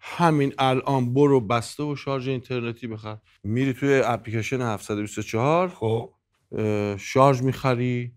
همین الان برو بسته و شارژ اینترنتی بخر. میری توی اپلیکیشن 724 خب. شارژ می‌خری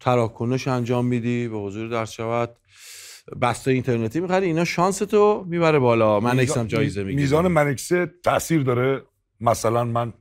تراکنش انجام میدی به حضور در شود. بسته اینترنتی می‌خری اینا شانس تو می‌بره بالا. من هم جایزه می‌گیرم. میزان منکسه تاثیر داره. مثلا من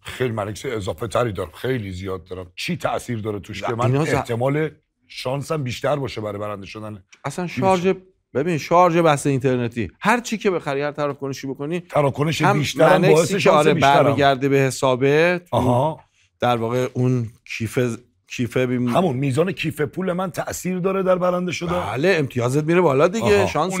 خیلی منکسه اضافه تری دارم خیلی زیاد دارم. چی تاثیر داره توش که من احتمال شانسم بیشتر باشه برای برنده شدن؟ اصلا شارژ ببین شارژ بسته اینترنتی. هر چی که بخری هر تراکنشی بکنی تراکنش هم بیشترم باعث که شانس آره برمیگرده به حسابت آها. در واقع اون کیفه کیفه بیم همون میزان کیف پول من تاثیر داره در برنده شدن بله امتیازت میره بالا دیگه. آها. شانس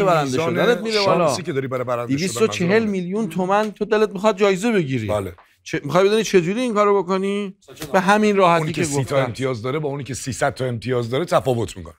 برنده شدنت میره بالا. شانسی که داری برای برنده شدن 240 منظورم. میلیون تومن تو دلت می‌خواد جایزه بگیری. بله. چه می‌خوای بدونی چجوری این کارو بکنی؟ به همین راحتی که که 30 تا گفتم. امتیاز داره با اونی که 300 تا امتیاز داره تفاوت می‌کنه.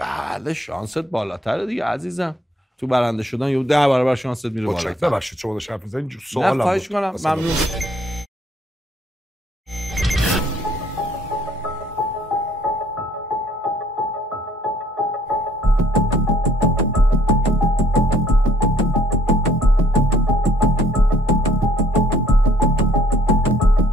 بله شانست بالاتره دیگه عزیزم. تو برنده شدن یه ده برابر شانست میره بالا. متشکرم ببخشید شما داشت حرف می‌زدین نه سوالم خواهش بود. کنم. ممنون.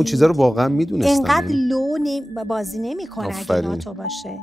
اون چیزا رو واقعا می‌دونستم. انقدر لو نمی- بازی نمی‌کنه اگه. ناتو باشه.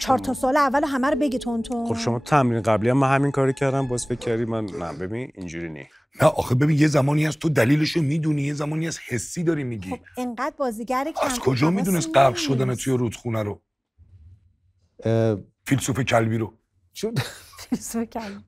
چهار تا سال اول همه رو بگی تون تون. خب شما تمرین قبلی هم من همین کاری کردم باز فکر کردی من نه ببین اینجوری نی. نه آخه ببین یه زمانی هست تو دلیلشو می‌دونی یه زمانی هست حسی داری میگی. خب انقدر بازیگر کم از کجا می‌دونست غرق. شدن توی رودخونه رو؟ فیلسوف کلبی رو. چون.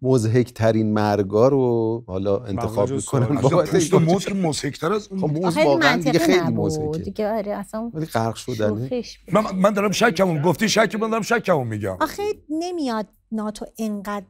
مزهک ترین مرگا رو حالا انتخاب می‌کنن این موز که مزهکتر از اون خب. موز واقعا دیگه خیلی نبود. مزهکه دیگه آره اصلا ولی غرق شدنه. من, من دارم شکمون گفتی شک من دارم شکمون میگم. آخه نمیاد ناتو انقدر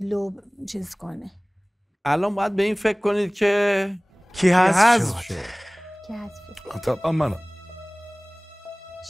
لو چیز کنه. الان باید به این فکر کنید که کی هست شد. که حذفه. طبعا منم.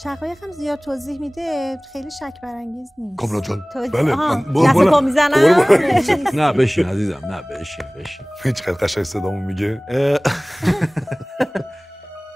شقایق هم زیاد توضیح میده خیلی شک برانگیز نیست. کاملا جان تو- بله من برو دست برو پا می‌زنم نه بشین عزیزم. نه بشین بشین. هیچ خیلی قشنگ صدامون میگه.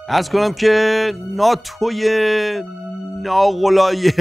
عرض کنم که ناتوی ناغلای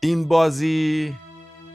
این بازی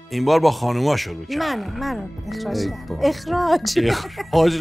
این بار با خانوما شروع کرد. منو منو اخراج کردم. اخراج. اخراج.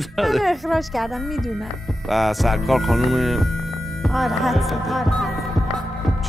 اخراج کردم می‌دونم. و سرکار خانم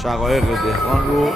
شقایق دهقان رو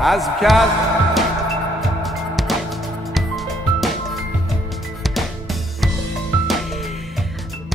حذف کرد.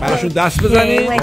براشون دست بزنید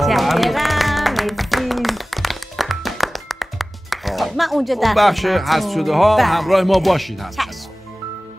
خب، من اونجا اون دست بخش بزنم. حذف شده ها بله. همراه ما باشید. همچنان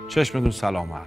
چشمتون سلامت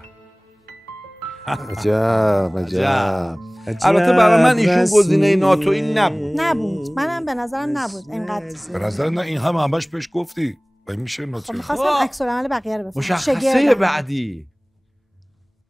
عجب عجب. البته برای من ایشون گزینه ناتویی نبود. نبود. منم به نظرم نبود. انقدر به نظر نه این هم همش بهش گفتی. و میشه خب ناتوی می‌خواستم خب. عکس العمل بقیه رو بفهمم. مشخصه. بعدی.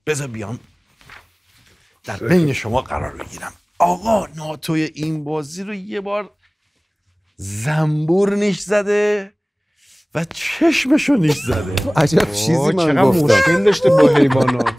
بذار بیام. در بین شما قرار بگیرم. آقا ناتوی این بازی رو یه بار زنبور نیش زده و چشمشو نیش زده. عجب چیزی من چقدر گفتم. مشکل داشته با حیوانات.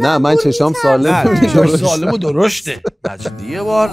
نه من چشام سالم. چشم سالم و درشته. مجدی یه بار.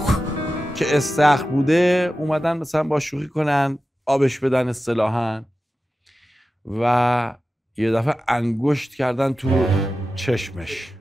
که استخر بوده اومدن مثلا با شوخی کنن آبش بدن اصطلاحا. و یه دفعه انگشت کردن تو چشمش.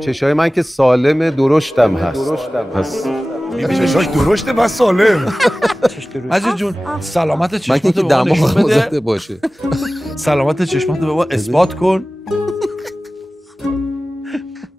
چشای من که سالم درشتم هست. پس چشاش درشته و سالم. مجید جون سلامت چشمات به ما نشون بده. سلامت چشمات به ما اثبات کن.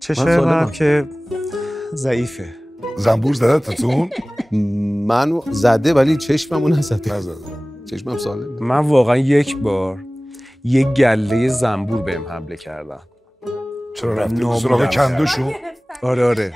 چشم من. من که ضعیفه. زنبور زده تون؟ منو زده ولی چشممو نزده. نزده. چشمم سالم من واقعا یک بار یک گله زنبور بهم حمله کردن. چرا رفتی؟ سراغ. کندوشو آره آره.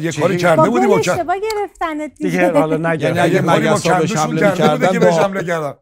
یه؟ کاری با کرده بودی با کند اشتباه گرفتنت. دیگه حالا یعنی نگرد اگه با مگس ها بهش حمله می‌کردن که بهش با- حمله کردن اه،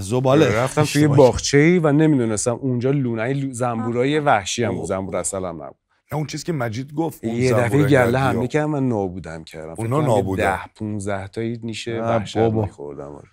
زباله رفتم توی باغچه ای و نمی‌دونستم اونجا لونه لو- زنبورای وحشی هم زنبور اصل هم نبود نه اون چیزی که مجید گفت اون یه دفعه گله. حمله کردم و نابودم کردم اونا نابودن. ده 15 تایی نیشه. می‌خوردم آره.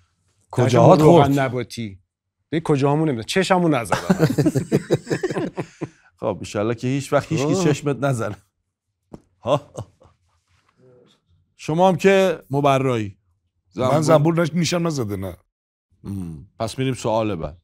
کجاهات روغن خورد نباتی به کجاهامون نمی‌دونم چشمو نزدم خب ایشالله که هیچ وقت هیچ کی آه. چشمت نزنه ها. شما هم که مبرایی من زنبور نش- نیشم نزده نه. پس میریم سوال بعد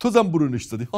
تو زنبور رو نش دادی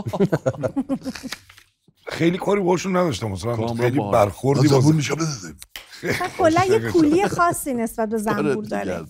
خیلی کاری باشون نداشتم مثلا خیلی. برخوردی با زنبور نشون بده اصلا کلا یه کولی خاصی نسبت به زنبور داره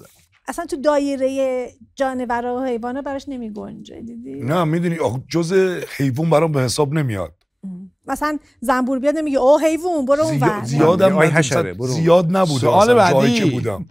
اصلا تو دایره جانورا و حیوانا براش نمی گنجه دیدی نه می‌دونی جز حیوان برام به حساب نمیاد مثلا زنبور بیاد نمیگه او حیوان برو اون زیاد ور زیادم حشره، برو. زیاد نبوده سوال بعدی. که بودم.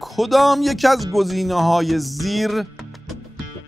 کدام یک از گزینه های زیر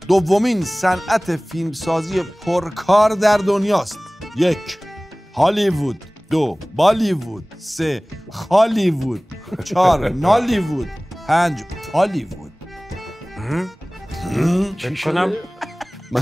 دومین صنعت فیلمسازی پرکار در دنیاست؟ یک هالیوود. دو بالیوود. سه هالیوود. چهار نالیوود. پنج هالیوود. کنم؟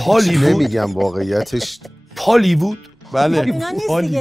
هالیوود؟ نمیگم واقعیتش. پالیوود بله.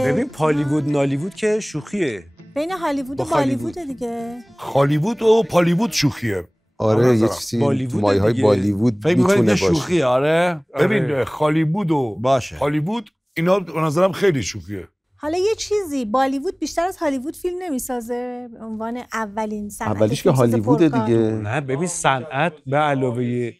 ببین پالیوود نالیوود که شوخیه. بین هالیوود و با هالیوود. بالیوود دیگه. هالیوود و پالیوود شوخیه. آره آره، یه. چیزی بالیوود مایه های. بالیوود می‌تونه باشه. شوخی آره؟ ببین هالیوود و باشه. هالیوود اینا به نظرم خیلی شوخیه. حالا یه چیزی بالیوود بیشتر از هالیوود فیلم نمی‌سازه به عنوان اولین صنعت اولیش که پرکار. دیگه. نه ببین صنعت به علاوه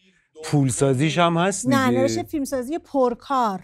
پولسازیش هم هست دیگه. نه نوشته فیلمسازی پرکار.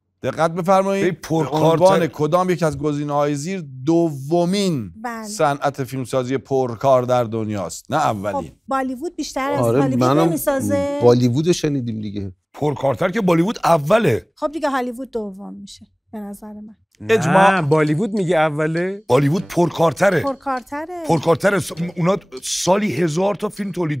دقت بفرمایید. ای پرکارتر. عنوان کدام یک از گزینه های زیر دومین بله. صنعت فیلمسازی پرکار در دنیاست نه خب اولین بالیوود بیشتر از آره هالیوود نمی‌سازه؟ بالیوود شنیدیم دیگه. پرکارتر که بالیوود اوله. خب دیگه هالیوود دوم میشه به نظر من. اجماع. بالیوود میگه اوله. بالیوود پرکارتره. پرکارتره. پرکارتره. س- اونا سالی هزار تا فیلم تولید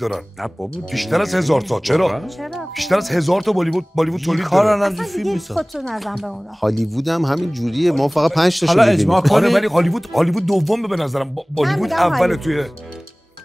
دارن. نه بابا. بیشتر از هزار تا. چرا؟ چرا؟ بیشتر از هزار تا بالیوود بالیوود تولید همجوری اصلا فیلم نزن به اون راه. هالیوود هم همین جوریه. ما فقط پنج تا حالا اجماع آره کنید. ولی هالیوود هالیوود دومه به نظرم. با- بالیوود اوله. توی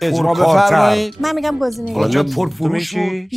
اجماع. بفرمایید. من میگم گزینه. چه تو پرفروش یک.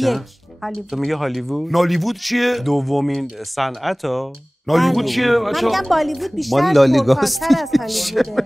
هالیوود. تو میگه هالیوود؟ نالیوود چیه؟ دومین صنعت ها نالیوود بله. چیه من بچه‌ها؟ میگم بالیوود بیشتر مال لالیگاست. پرکارتر از هالیووده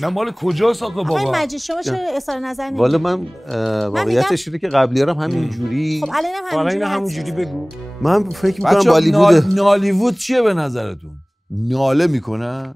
نه مال کجاست آقا آقای بابا؟ مجید شما چرا اظهار نظر والا نمی‌کنید؟ من واقعیتش اینه که قبلی هم همین جوری خب الان هم همونجوری حدسه. بگو. من فکر می‌کنم بچه بالیووده. نالیوود چیه به نظرتون؟ ناله می‌کنه؟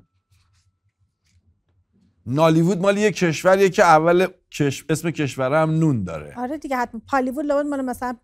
نالیوود مال یه کشوریه که اول کش... اسم کشور هم نون داره. آره دیگه حتما. پالیوود لابد مال مثلا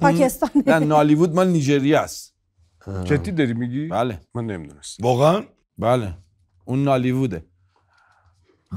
پاکستان نه نالیوود مال نیجریه است. جدی داری میگی بله من نمی‌دونستم واقعا بله اون نالیووده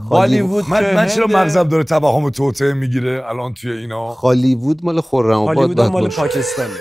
هالیوود من, من چرا. مغزم داره توهم توطعه می‌گیره؟ الان توی اینا. هالیوود مال خرم آباد هالیوود مال باشه پاکستانه.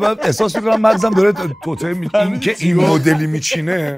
من احساس می‌کنم مغزم داره توطعه می... این که این مدلی میچینه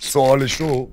سوالشو.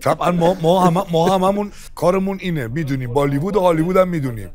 طبعا ما ما هم ما هممون کارمون اینه. می‌دونیم. بالیوود و هالیوود هم می‌دونیم.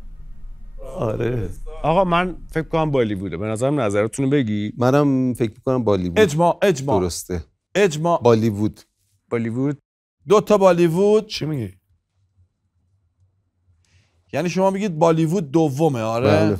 آره. آقا من فکر کنم بالیووده به نظرم نظرتون رو بگی. منم فکر می‌کنم بالیوود اجماع اجماع. درسته. اجماع. بالیوود. بالیوود؟ دو تا بالیوود. چی میگی؟ یعنی شما میگید بالیوود دومه آره؟ بله.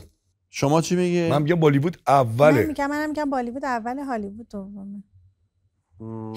شما چی میگی؟ من میگم بالیوود من اوله میگم منم میگم بالیوود اول هالیوود دومه.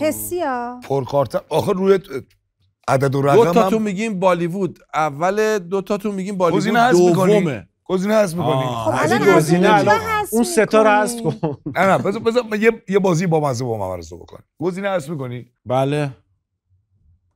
حسی ها؟ پرکارتر. آخه روی عدد و دو رقم تاتون هم میگیم بالیوود اول دو تاتون میگیم بالیوود؟ دومه. گزینه هست می‌کنی. آه. خب از الان گزینه الان حذف اون ستا رو حذف. کن. نه نه بذار بذار من یه, یه بازی با مزه با من رو بکن. گزینه هست می‌کنی؟ بله.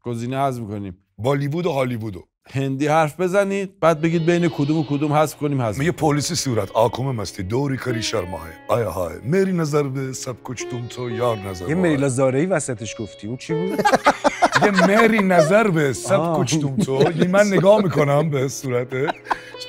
گزینه حذف می‌کنیم. بالیوود و هالیوودو هندی حرف بزنید بعد بگید بین کدوم و کدوم حذف کنیم حذف یه پلیسی صورت آکوم مستی دوری کری شرماه آیا های میری نظر به سب کچ توم تو یار نظر یه به مریلا زارعی وسطش گفتی اون چی بود؟ یه مری نظر به سب. کچ توم تو. من نگاه می‌کنم به صورته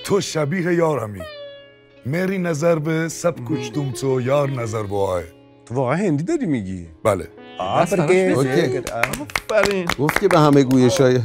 تو شبیه یارمی. مری نظر به سب کچ توم تو یار نظر به آی تو واقعا هندی داری میگی؟ بله. برین گفت که به همه گویش های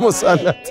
مسلط.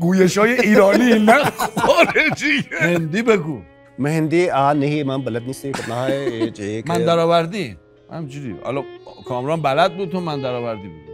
گویش های ایرانی نه خارجی هندی بگو. مهندی آ نه من بلد نیستم خب من درآوردی همجوری حالا کامران بلد بود تو من درآوردی بود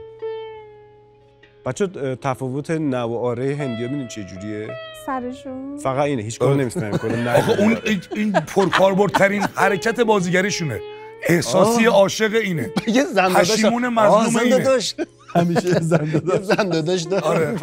بچه تفاوت نو و آره هندی ها چه جوریه؟ سرشون؟ فقط اینه هیچ کدوم نمی‌تونم کنم آخه اون این- پرکاربردترین حرکت بازیگریشونه. احساسی عاشق اینه. یه زنده داشت پشیمون مظلوم اینه. داشت همیشه زنده داشت زنده داشت آره.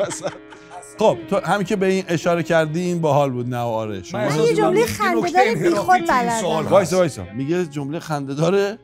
خب تو همین که به این اشاره کردی این باحال بود نه آره. شما یه جمله خنده‌دار بیخود بلدم. وایسا وایسا. میگه جمله خنده داره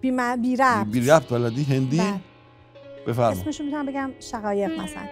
بی, بی ربط بی ربط بلدی؟ هندی؟ بله. بفرما. اسمشو می‌تونم بگم شقایق مثلا.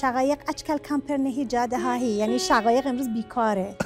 شقایق اچکل کمپر نهی جاده هایی یعنی شقایق امروز بیکاره.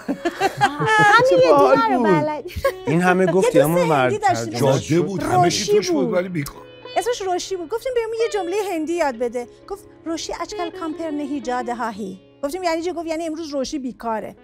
همین یه این همه گفتی اما مرد جاده. بود. همه چی بود. ولی بیکار. اسمش روشی بود. گفتیم بهمون یه جمله هندی یاد بده. گفت روشی اچکل کمپر نهی جاده هایی گفتیم یعنی چی؟ گفت یعنی امروز روشی بیکاره.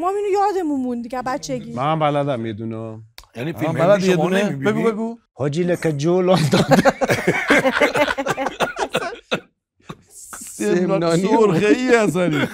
ما اینو یادمون موند دیگه بچگی. من بلدم یه دونه. یعنی فیلم بلد یه شما دونه؟ نمی‌بینی؟ بگو بگو. حاجی لکه جولان سمنانی سرخه ای اصلا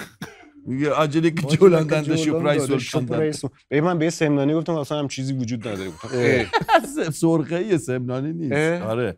میگه عجله که جولان دنده شوپ رئیس رئیس به من به یه سمنانی گفتم اصلا هم چیزی وجود نداره. گفتم. سرخه ای سمنانی نیست؟ آره.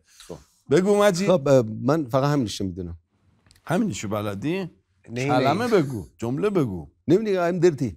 بگو مجید. خب من فقط همینش می‌دونم. همینشو بلدی؟ کلمه. بگو. جمله بگو. نمی‌دونی I'm dirty.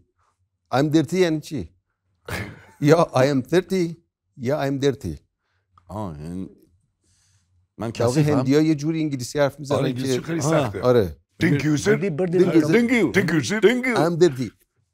I'm dirty یعنی چی؟ یا I am 30 یا I'm dirty. آه یعنی من کسی هندی ها یه جوری انگلیسی حرف آره می‌زنن انگلیسی که خیلی. سخته. آره. Dirty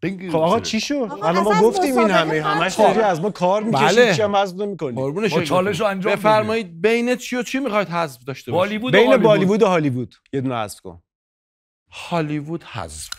Thank you خب آقا. چی شد؟ الان ما گفتیم این همه همش. داری از ما کار می‌کشی بله. چی هم حذف نمی‌کنی. قربون ما شکلتون. چالش رو انجام. بفرمایید بین چی و چی می‌خواید حذف داشته باشید؟ بالیوود بین هالیوود. بالیوود و هالیوود. یه دونه حذف کن. هالیوود حذف.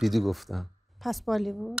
دیدی گفتم. پس بالیوود.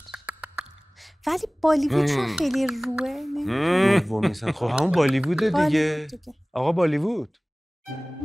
ولی بالیوود چون خیلی روه. خب همون بالیووده دیگه بالیوود دیگه. آقا بالیوود.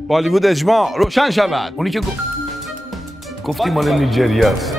بالیوود اجماع. روشن شود. اونی که گفت گفتی مال نیجریه است.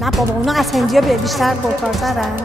نه بابا اونا از هندیا به بیشتر پرکارترن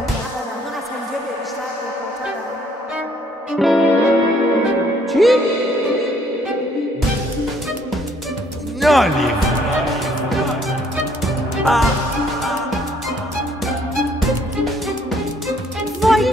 اونا نالی وای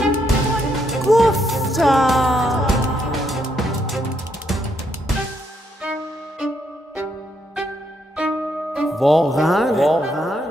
گفتم. واقعا؟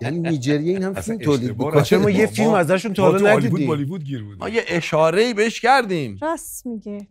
یعنی نیجریه این هم فیلم تولید می‌کنه. چرا ما یه فیلم ازشون تا حالا ندیدیم بالیوود گیر بود ما یه اشاره ای بهش کردیم. راست میگه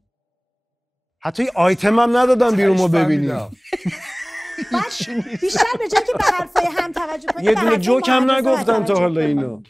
حتی آیتم هم ندادن بیرون ما ببینیم. بعد بیشتر به جای که به حرفای هم توجه کنی یه دونه جوک هم نگفتن تا حالا. اینو.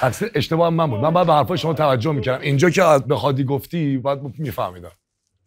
تقصیر اشتباه من بود. من باید به حرفای شما توجه می‌کردم. اینجا که از به خادی گفتی باید میفهمیدم.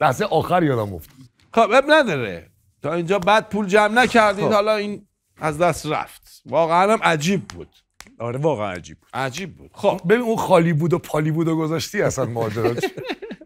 لحظه آخر یادم افتاد. خب اب نداره. تا اینجا بعد پول جمع نکردید خب. حالا این از دست رفت. واقعا هم عجیب بود. آره واقعا عجیب عجیب بود. خب. ببین اون خالی بود و پالی بود و گذاشتی اصلا ماجرا؟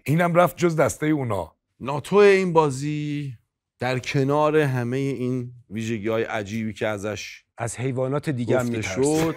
اینم رفت جز دسته اونا. ناتو این بازی در کنار همه این ویژگی های عجیبی که ازش از حیوانات دیگه هم شد.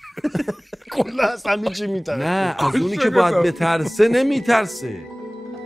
کلا از همه چی میترسه. نه از اونی که باید بترسه نمیترسه.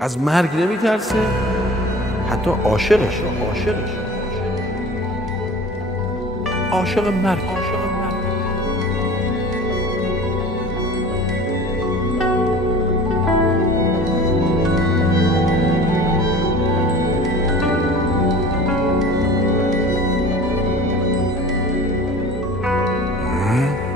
از مرگ نمیترسه. حتی عاشقش. عاشقش. عاشق مرگ.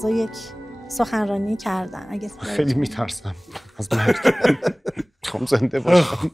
غذا یک سخنرانی کردن. اگه خیلی میترسم. از مرگ. می‌خوام زنده باشم.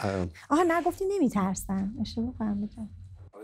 آها نه گفتی نمیترسن اشتباه فهمیدم.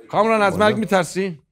کامران از مرگ میترسی؟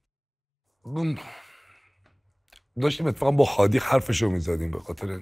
داشتیم اتفاقا با خادی حرفشو می‌زدیم به خاطر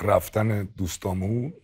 رفتن دوستامون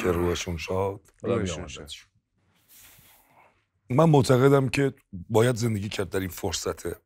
که روحشون شاد. من معتقدم که باید زندگی کرد در این فرصته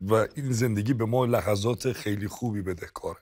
و این زندگی به ما لحظات خیلی خوبی بده کاره.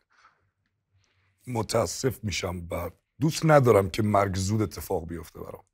متاسف میشم بر دوست ندارم که مرگ زود اتفاق بیفته برام.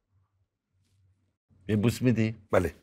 یه بوس میدی؟ بله.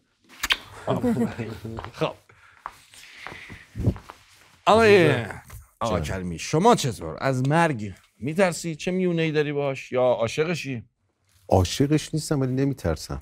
خب. آقای آقا کلمی شما چطور از مرگ میترسی؟ چه میونه ای داری باش؟ یا عاشقشی؟ عاشقش نیستم ولی نمیترسم.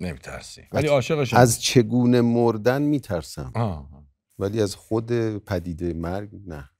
نمیترسی. ولی عاشقش از چگونه مردن میترسم. آه. ولی از خود پدیده مرگ نه.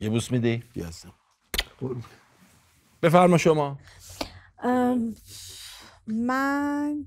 یه بوس میدی؟ بیازم. بفرما شما. من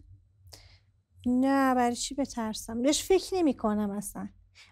نه برای چی بترسم؟ بهش فکر نمی کنم اصلا.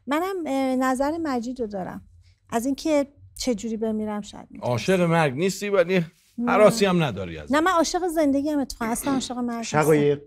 منم نظر مجید رو دارم. از اینکه چجوری بمیرم شاید. عاشق مرگ نیستی ولی حراسی هم نداری از نه من عاشق زندگی هم اتفاقا. اصلا عاشق مرگ. شقایق.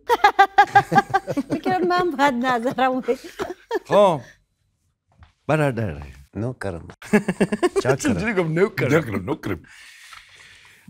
فکر من باید نظرم بگم. خب. برادر نو کرم چاک کرم چجوری گفت نو کرم نکرم نکرم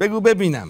بگو ببینم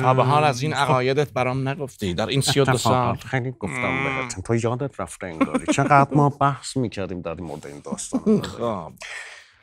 تا به حال از این عقایدت برام نگفتی در این 32 سال اتفاقات خیلی گفتم بهتون تو یادت رفته انگاری چقدر ما بحث می‌کردیم در مورد این داستان خب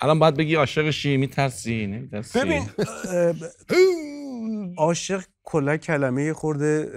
الان باید بگی عاشقشی میترسی نمیترسی ببین عاشق کلا کلمه خورده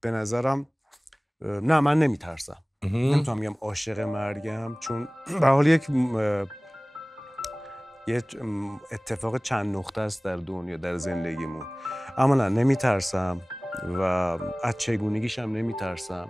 به نظرم نه من نمیترسم نمی‌تونم بگم عاشق مرگم چون به حال یک یه اتفاق چند نقطه است در دنیا در زندگیمون. اما نه نمیترسم و از چگونگیش هم نمیترسم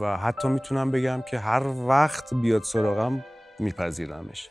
و حتی می‌تونم بگم که هر وقت بیاد سراغم میپذیرمش.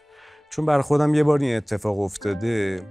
چون برای خودم یه بار این اتفاق افتاده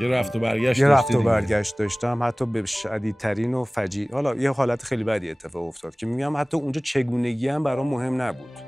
یه رفت و برگشت یه رفت و. برگشت داشتم حتی به شدیدترین و فجی حالا یه حالت خیلی بدی اتفاق افتاد که میگم حتی اونجا چگونگی هم برام مهم نبود.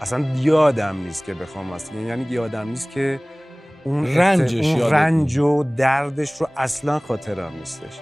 اصلا یادم نیست که بخوام اصلا یعنی یادم نیست که اون رنجش اون رنج و دردش رو اصلا خاطرم نیستش.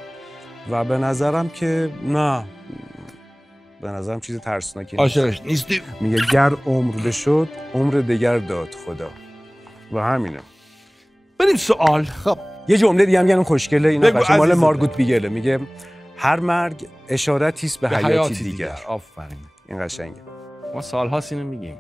و به نظرم که نه به نظرم چیز ترسناکی نیست. عاشقش نیستی؟ میگه گر عمر بشد عمر دگر داد خدا. و همینه. بریم سوال. خب یه جمله دیگه هم میگن خوشگله این بگو قشنگ مال. مارگوت بیگله. میگه هر مرگ اشارتی است به, به حیاتی, حیاتی دیگر. دیگر. آفرین. این قشنگه. ما سالهاست اینو میگیم.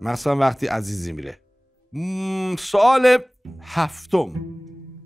مثلا وقتی عزیزی میره. مم، سوال هفتم.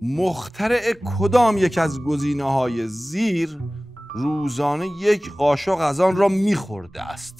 مخترع کدام یک از گزینه های زیر روزانه یک قاشق از آن را میخورده است؟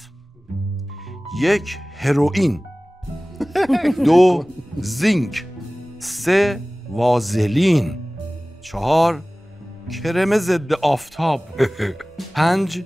یک هروئین. دو زینک. سه وازلین. چهار کرم ضد آفتاب. پنج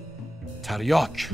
تریاک.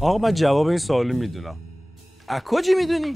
آقا من جواب این سوالو می‌دونم. از کجی می‌دونی؟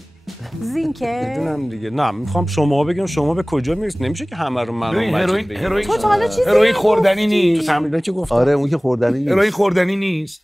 زینکه؟ می‌دونم دیگه. نه می‌خوام شما بگم شما به کجا می‌رسید نمیشه که همه رو من ببین، و مجید هروئین. هروئین تو حالا چیزی هروئین؟ خوردنی تو نیست. تمرینایی که گفتم. آره اون که خوردنی هروئین نیست خوردنی نیست.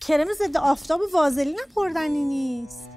کرم ضد آفتاب و وازلین هم خوردنی نیست.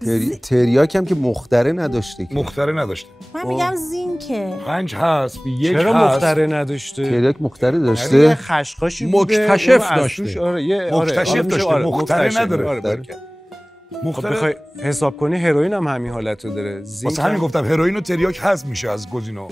تری... تریاک هم که مختره نداشته که. مختره نداشته. من میگم زینکه. پنج هست یک چرا هست. مختره نداشته؟ تریاک مختره یعنی یه داشته خشخاشی بوده مکتشف داشته. آره یه آره مکتشف آره داشته، آره، مختره مکتشف. نداره. آره. خب مختره بخوای حساب کنی هروئین هم همین حالت رو داره. زینک واسه همین هم- گفتم هروئین و تریاک هست میشه از گزینه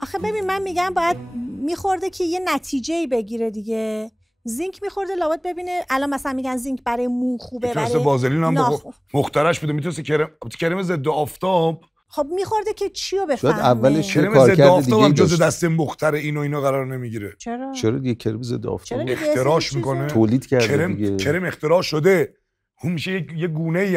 آخه ببین من میگم باید میخورده که یه نتیجه ای بگیره دیگه. زینک میخورده لابد ببینه. الان مثلا میگن زینک برای مو خوبه می‌تونسته برای وازلین هم ناخ- مخترش بوده می‌تونسته کرم کرم ضد آفتاب خب میخورده که چی رو بفهمه. اولش یه کرم ضد آفتاب دیگه هم جز. دسته مختر این و اینا قرار نمی‌گیره. چرا؟ چرا دیگه کرم ضد آفتاب؟ اختراش. می‌کنه. تولید کرده کرم دیگه. کرم اختراع شده. اون میشه یک- یه گونه ای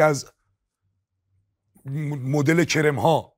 از م- مدل کرم ها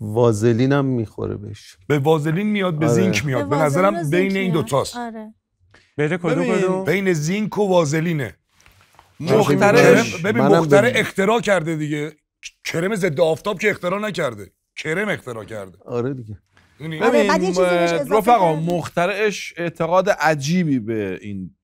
وازلین هم می‌خوره بهش. به وازلین میاد به آره. زینک میاد. به و نظرم بین این. دوتاست. آره. بین کدوم ببین، کدوم؟ بین زینک و وازلینه. مخترعش کرم- ببین مختره اختراع کرده دیگه. کرم ضد آفتاب که اختراع نکرده. کرم اختراع کرده. آره دیگه. می‌دونی؟ آره، بعد یه چیزی بهش اضافه رفقا. مخترعش اعتقاد عجیبی به این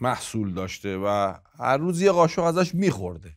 محصول داشته و هر روز یه قاشق ازش میخورده.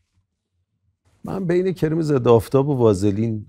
من بین کرم ضد آفتاب و وازلین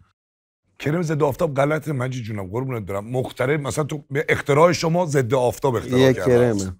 کرم ضد آفتاب غلطه. مجید جونم قربونت دارم مختره مثلا تو به اختراع شما ضد آفتاب اختراع کرده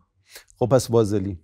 خب پس وازلین.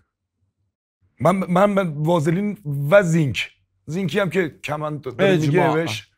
من من من وازلین و زینک. زینکی هم که کمن داره اجماع. بهش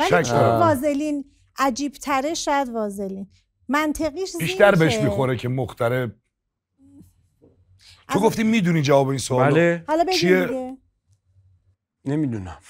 ولی شک چون دارم. وازلین عجیب تره شاید وازلین. منطقیش بیشتر بهش زینکه. می‌خوره که مختره تو گفتی می‌دونی جواب این سوال بله. حالا بگیم چیه؟ دیگه. نمی‌دونم.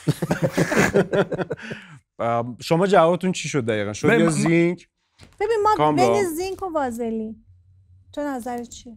شما جوابتون چی شد دقیقا شد من- یا زینک ببین ما. بین زینک و وازلی تو نظر چیه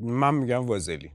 من میگم وازلی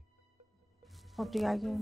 خب دیگه اگه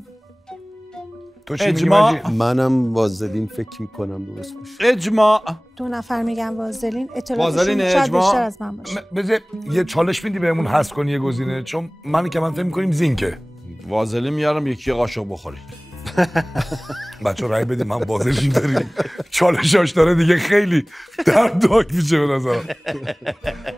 تو چی میگی اجماع. مجید؟ منم وازلین فکر می‌کنم درست باشه اجماع دو نفر میگن وازلین اطلاعاتشون وازلین شاید اجماع. بیشتر از من باشه م- بذار یه چالش میدی بهمون هست کنی یه گزینه چون من که من فکر می‌کنیم زینکه وازلی میارم یکی قاشق بخورید بچه رای بدیم من وازلین داریم. چالشاش داره دیگه خیلی دردناک میشه به نظرم.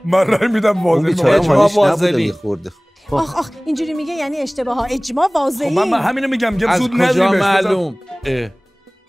من رای میدم بیچاره اجماع خورده آخ آخ اینجوری میگه یعنی اشتباه ها اجماع خب وازلین من, من همینو میگم میگم از زود معلوم.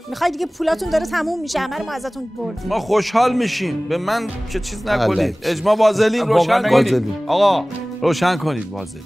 می‌خوای دیگه پولاتون داره تموم میشه همه رو ما ازتون بردیم. ما خوشحال میشیم. به من که چیز نکنید. اجماع وازلین واقعا روشن. کنید. وازلین. آقا روشن کنید وازلین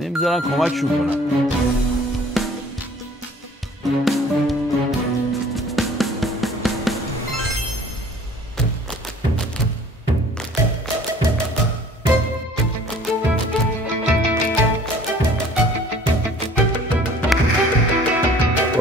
نمی‌ذارن کمکشون کنم Ó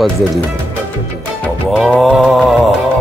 Zelina. Vovó.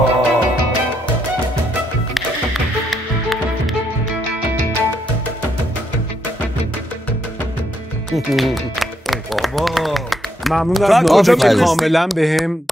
ممنون از کجا که؟ کاملا بهم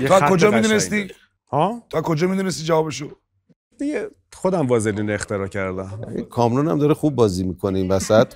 یه تو کجا می‌دونستی. ها؟ تو از کجا می‌دونستی جوابشو؟ دیگه خودم وازلین اختراع کردم. کامران هم داره خوب بازی می‌کنه این وسط.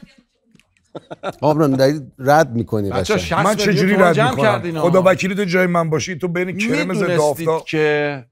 کامران داری رد می‌کنی بچه قشنگ. 60 من چجوری میلیون تومان رد می‌کنم. خدا وکیلی تو جای من باشی. تو بین کرم ضد می‌دونستید آفتاب که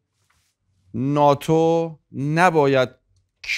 ناتو نباید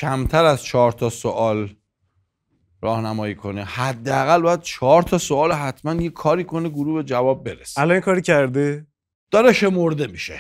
کمتر از چهار تا سوال راهنمایی کنه. حداقل باید چهار تا سوال حتما یه کاری کنه گروه به جواب برسه. الان این کاری کرده؟ داره شمرده میشه.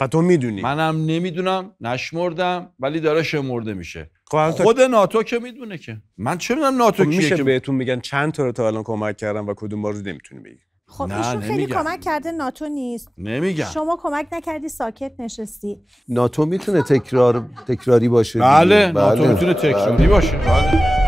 و تو می‌دونی. منم نمی‌دونم نشمردم ولی داره شمرده میشه. خب تا- خود ناتو که می‌دونه که. من چه می‌دونم ناتو خب کیه میشه که بهتون میگن چند تا رو تا الان کمک کردم و کدوم بار رو نمی‌تونی بگی؟ خب نه، ایشون خیلی نمیگم. کمک کرده ناتو نیست. نمیگم. شما کمک نکردی ساکت نشستی. ناتو می‌تونه تکرار تکراری باشه دیگه. بله. ناتو می‌تونه تکراری باشه. بله.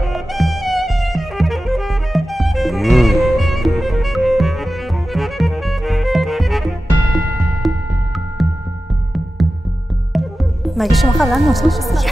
مگه شما قبلا ناتو نیستی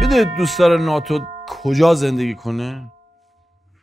می‌دونید دوست داره ناتو کجا زندگی کنه؟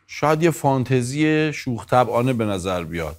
شاید یه فانتزی شوخ طبعانه به نظر بیاد.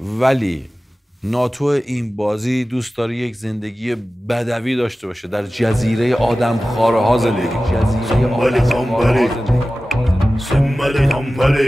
ولی ناتو این بازی دوست داره یک زندگی بدوی داشته باشه. در جزیره آدم خاره ها زندگی. جزیره آدم Somebody, somebody,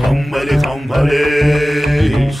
somebody, somebody,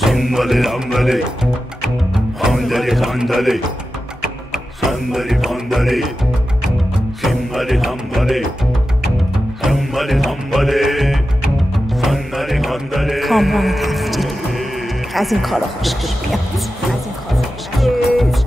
somebody, somebody, somebody, somebody, somebody, somebody, somebody, somebody, somebody, somebody, somebody, somebody. کامران تفجیر از این کارا خوشش میاد از این کارا خوشش میاد.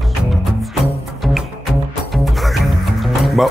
من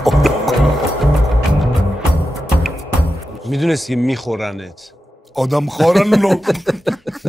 می‌دونستی که میخورنت. آدم خارن لو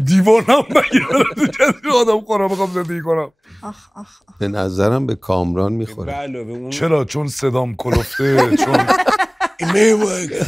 دیوانم جزیره آدم خارم بخوام زندگی کنم؟ آخ آخ. به نظرم به کامران می‌خوره. اون چرا؟ چون صدام کلفته چون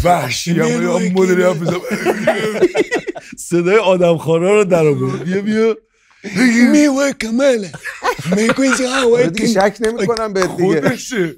وحشی هم مدلی هم بزن صدای آدم خاره رو در آورد. بیا بیا. میوه کماله آره دیگه شک نمی‌کنم به دیگه. خودشه.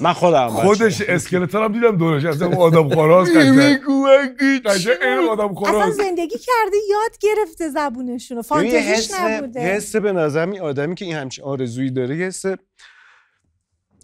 من خودم. خودش اسکلتر هم دیدم دورش. از اون آدم قشنگ. این آدم اصلا خاراست زندگی کرده یاد گرفته زبونشونو. فانتزیش حس نبوده. حس به نظر این آدمی که این همچین آرزویی داره حس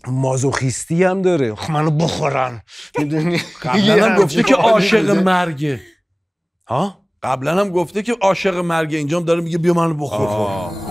مازوخیستی هم داره. خب منو بخورن. می‌دونی؟ قبلا هم گفته که عاشق مرگه. ها؟ قبلا هم گفته که عاشق مرگه. اینجا هم داره میگه بیا منو بخور.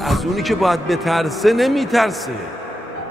از اونی که باید بترسه نمیترسه.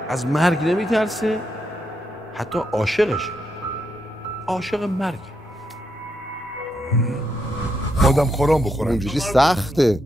از مرگ نمیترسه. حتی عاشقش. عاشق مرگ. آدم خورام بخورن. اونجوری سخته.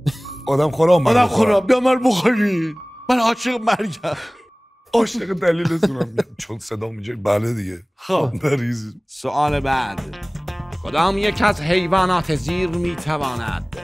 آدم خورام آدم خورم بیا من بخورین من عاشق مرگم. عاشق دلیلتونم. چون صدا اینجا بله دیگه. خب. مریض سوال بعد. کدام یک از حیوانات زیر می‌تواند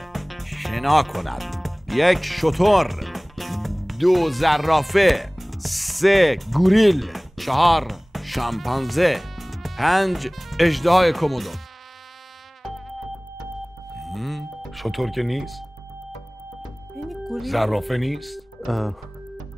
شنا کند؟ یک شتر دو زرافه سه گوریل چهار شامپانزه پنج اجدهای کومودو شطور که نیست زرافه نیست اه،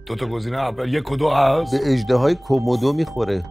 دو تا گزینه اول یک و دو هست به اجده های کومودو می‌خوره.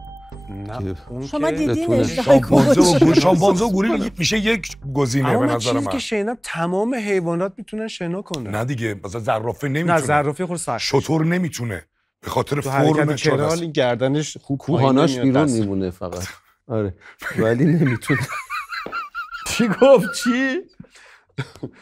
نه شما دیدین اجدهای کومودو شامپانزه و گوریل میشه یک گزینه به من نظر چیزی من. که شنیدم تمام حیوانات می‌تونن شنا کنن. نه دیگه مثلا زرافه نه نمی‌تونه. زرافه خود سخت. شطور نمی‌تونه. به خاطر تو حرکت فرم چالش کرال این گردنش خوب کوهاناش بیرون. میمونه فقط. آره. ولی نمی‌تونه. چی گفت؟ چی؟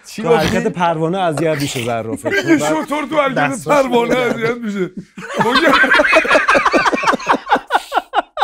چی تو حرکت پروانه اذیت میشه زرافه یه شطور تو حرکت پروانه. اذیت میشه.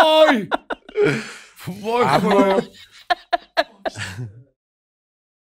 آی. وای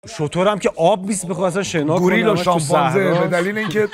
شطورم که آب نیست بخواد اصلا شنا کنه گوریل و شامپانزه. به دلیل اینکه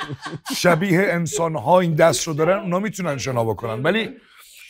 شبیه انسان ها این دست رو دارن اونا می‌تونن شنا بکنن. ولی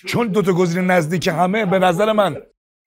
چون دوتا گزینه نزدیک همه به نظر من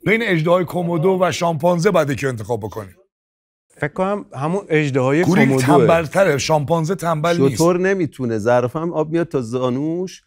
بین اجدهای کومودو و شامپانزه باید که انتخاب بکنی فکر کنم همون اجدهای گوریل کومودوه. تنبلتره شامپانزه تنبل نیست. شطور نمی‌تونه هم آب میاد تا زانوش.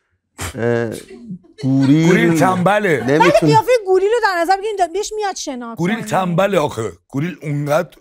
گوریل گوریل تنبله. ولی قیافه گوریل رو در نظر بگیرین بهش میاد شنا گوریل. تنبله آخه. گوریل اونقدر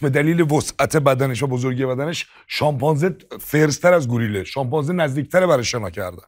به دلیل وسعت بدنش و بزرگی بدنش شامپانزه فرستر از گوریله شامپانزه نزدیکتره برای شنا کردن.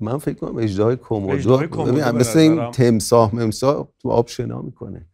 من فکر کنم اجده کومودو مثل این. تمساه ممساه تو آب شنا می‌کنه.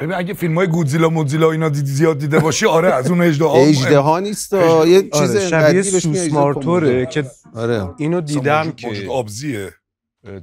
ببین اگه فیلم های گودزیلا موزیلا اینا دیدی زیاد دیده باشی آره از اون اجده اجده ها نیست یه چیز آره شبیه سوسمارتوره که آره. اینو دیدم که آبزیه.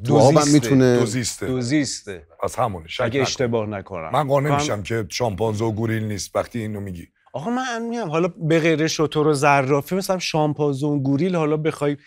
تو آبم می‌تونه دوزیسته. دوزیسته. از همونه شک اگه نکن. اشتباه نکنم. من قانع میشم که شامپانزه و گوریل نیست وقتی اینو میگی. آقا من میگم حالا به غیر شطور و زرافه مثلا شامپانزه و گوریل حالا بخوای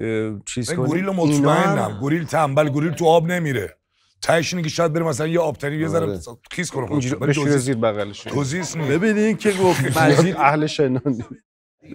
اه، چیز من کنی؟ گوریل مطمئنم. گوریل تنبل گوریل تو آب نمیره. تهش اینه که شاید بره مثلا یه آبتنی یه ذره آره. خیس کنه اینجوری خودش. بشوره دوزیست- زیر بغلش. دوزیست نیست. ببینین که گفت. مجید اهل شنا نیست.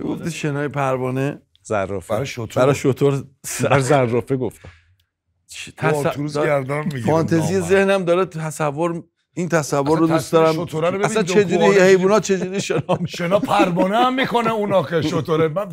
گفت شنای پروانه زرافه. برای شطور. برای شطور زرافه گفتم. گردن می‌گیره فانتزی. ذهنم داره تصور این تصور رو دوست دارم. اصلا دو چجوری کوهه حیوانات چجوری شنا؟ شنا پروانه هم می‌کنه اون آخه شطوره. من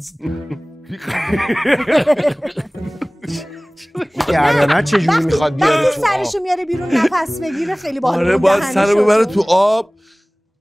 گردنه چجوری می‌خواد بیاره تو آب؟ سرشو میاره بیرون نفس بگیره خیلی باحال آره باید سر ببره تو- تو آب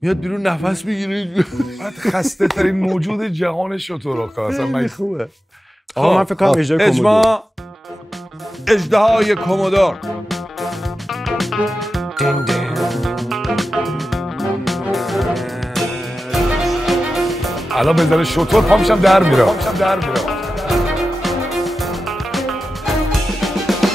میاد بیرون نفس می‌گیره. بعد خسته ترین موجود جهان شطور اصلا من خوبه. آقا من فکر کنم اجرای کومودو اجماع اجدهای کومودور. الان بزنه شطور پا میشم در میره. در میره.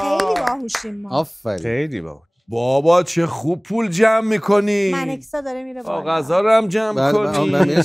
خیلی باهوشیم ما. آفرین. خیلی با بابا چه خوب پول جمع می‌کنی. منکسا داره میره بالا. کاغذها رو هم جمع بله، کنی. بله،.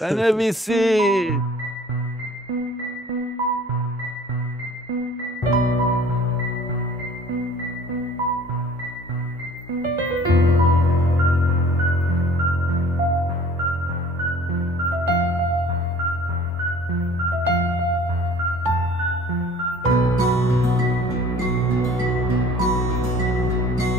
بنویسی.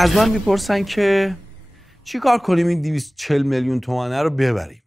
از من می‌پرسن که چی کار کنیم این 240 میلیون تومنه رو ببریم؟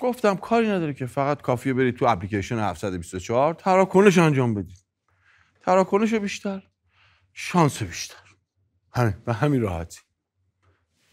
گفتم کاری نداره که فقط کافیه برید تو اپلیکیشن 724 تراکنش انجام بدید تراکنش بیشتر شانس بیشتر. همین به همین راحتی.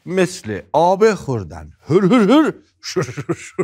مثل آب خوردن. هر هر هر. شر شر شر.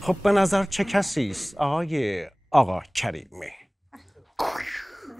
خب به نظر چه کسی است؟ آقای آقا کریمی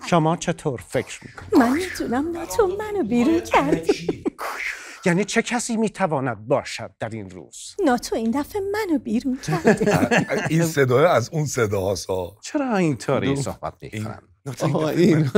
شما چطور فکر می‌کنید؟ من می‌تونم نه تو منو بیرون کردی. یعنی چه کسی می‌تواند باشد در این روز؟ نه تو این دفعه منو بیرون کردی. این صدای از اون صداهاست. ها چرا اینطوری صحبت می‌کنن؟ آها این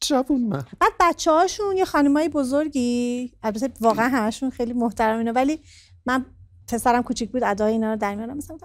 جوون من. بعد بچه هاشون یه خانمای بزرگی البته واقعا همشون خیلی محترم اینا ولی من پسرم کوچیک بود ادای اینا رو در میارم مثلا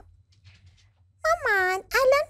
مامان الان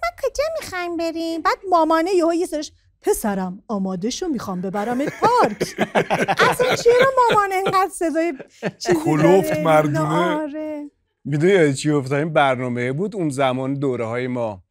می‌خوایم بریم. بعد مامانه یهو یه سرش پسرم آماده شو می‌خوام ببرمت پارک. اصلا چرا مامان انقدر صدای چیزی کلفت داره؟ مردونه. آره. می‌دونی یاد چی افتاد این برنامه بود اون زمان دوره های ما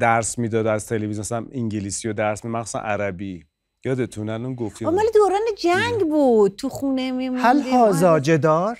درس می‌داد از تلویزیون مثلا انگلیسی و درس می مخصوصا عربی. یادتونه؟ الان گفتیم آه، مال دوران جنگ بود. تو خونه میموندیم. هل هازا جدار؟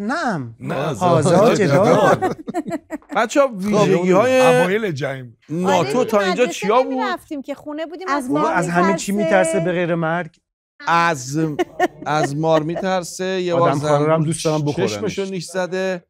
نعم. نه هازا جدار بچه ها ویژگی های اوایل جنگ. ناتو تا اینجا چیا بود؟ رفتیم که خونه بودیم از از ما ما از همه چی میترسه. به غیر مرگ؟ از از مار میترسه یه رو هم دوست دارم بخورنش. چشمشو نیش زده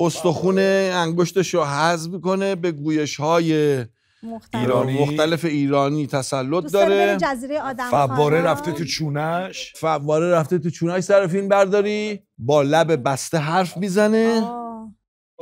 استخون انگشتش رو حذف کنه به گویش های مختلف ایرانی. مختلف ایرانی تسلط داره. جزیره آدم فواره رفته تو چونش. فواره رفته تو چونش سر فیلم برداری. با لب بسته حرف می‌زنه.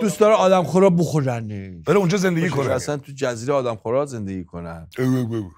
دوست داره آدم خورا بخورنه بره اونجا زندگی کنه. اصلا تو جزیره آدم خورا زندگی کنن. بگو.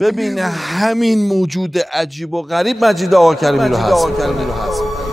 ببین همین موجود عجیب و غریب مجید آقا کریمی رو هست.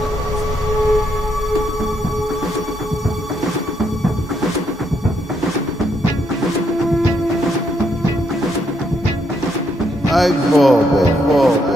ای بابا بابا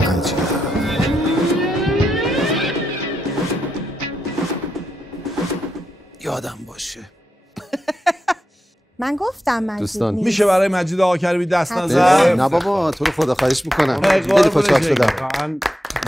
عجب. یادم باشه. من گفتم مجید دوستان، نیست. میشه برای مجید آقا کریمی دست. نزد نه بابا تو رو خدا خواهش می‌کنم. خیلی خوشحال شدم. واقعا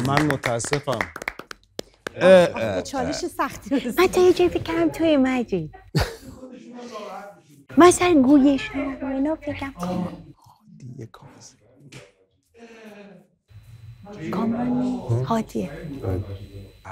من متاسفم. چالش سختی رسید. من تا یه جایی فکرم توی مجید. مثلا گویش ها و اینا فکرم کامران نیست هادیه.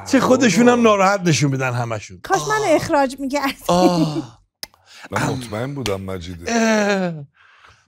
چه خودشونم ناراحت نشون میدن همشون. کاش من اخراج می‌کرد آه. من مطمئن بودم مجیده.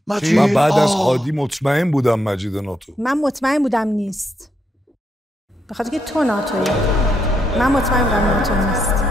مجید. من بعد از آه. هادی مطمئن بودم مجید ناتو. من مطمئن بودم نیست. به خاطر که تو ناتویی. من مطمئن بودم ناتو نیست.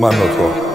من ناتو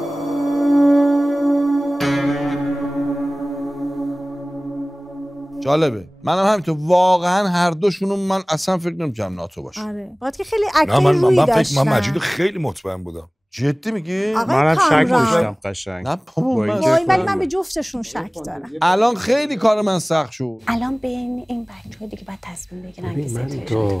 جالبه. منم همینطور. واقعا هر دوشونو من اصلا فکر نمی‌کنم ناتو باشه. آره. باید که خیلی نه اکلی من روی من فکر من مجید خیلی مطمئن بودم. جدی میگی؟ منم شک. داشتم قشنگ. نه بابا ولی من به جفتشون شک دارم. الان خیلی کار من سخت شد. الان بین این بچه ها دیگه باید تصمیم بگیرن که من ستایشون تا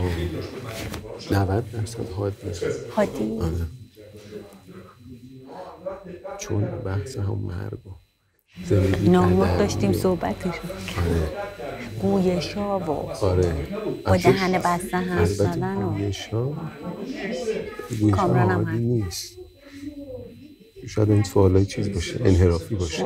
90 درصد حادی. هادی چون بحث هم مرگ و بعد داشتیم از صحبتشون آره. گویشا و آره. با دهن بسته حرف زدن و گویشا گویشا هم عادی. نیست. شاید این سوالای چیز باشه انحرافی باشه.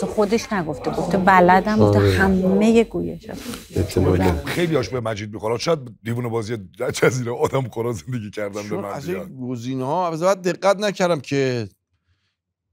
تو خودش نگفته گفته بلدم بوده آره. همه گویشا احتمالاً. خیلی هاش به مجید می‌خورد شاید دیوونه بازی جزیره آدم خورا زندگی کردم به من از گزینه ها باید دقت نکردم که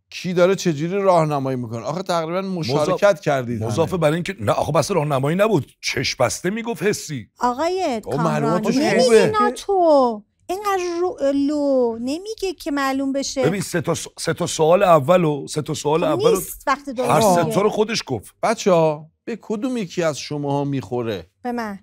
کی داره چجوری راهنمایی می‌کنه. آخه تقریبا مشارکت کردید. مضافه برای اینکه نه آخه بس راهنمایی نبود. چش بسته می‌گفت حسی. آقای کامران خوبه. ناتو؟ اینقدر رو لو نمیگه که معلوم بشه. ببین سه تا س- سه تا سوال اولو سه تا سوال خب اولو نیست وقتی هر سه. تا رو خودش گفت. بچه ها به کدوم یکی از شماها می‌خوره؟ به من.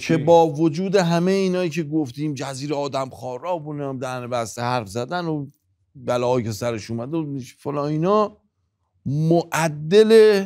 که با وجود همه اینایی که گفتیم جزیره آدم خارا و نمی‌دونم دهن بسته حرف زدن و بلاهایی که سرش اومده و فلان اینا معدل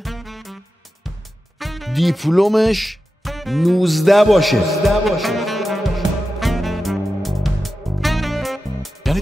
دیپلمش 19 باشه. یعنی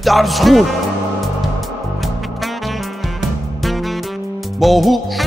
درس خون باهوش.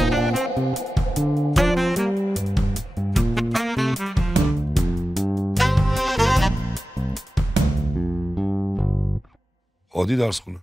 هادی درس خونه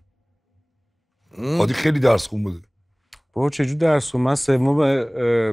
هادی خیلی درس خون بوده. بابا چجور درس خون؟ من سوم اه،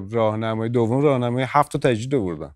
راهنمایی دوم راهنمایی هفت تا تجدید آوردم.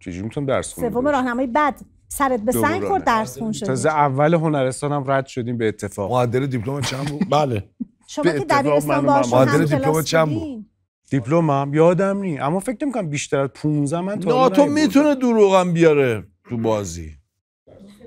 چجوری می‌تونم درس خونم سوم راهنمایی بعد سرت به سنگ خورد راهنمایی. درس خون شدی. تازه اول هنرستانم رد شدیم به اتفاق. معدل دیپلم چند بود؟ بله. شما که دبیرستان باشون معدل دیپلم چند بود؟ دیپلمم یادم نی اما فکر نمی‌کنم بیشتر از 15 من تا حالا ناتو. می‌تونه دروغم بیاره تو بازی.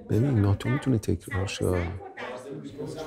ببین ناتو می‌تونه تکرار شه.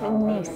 نیست.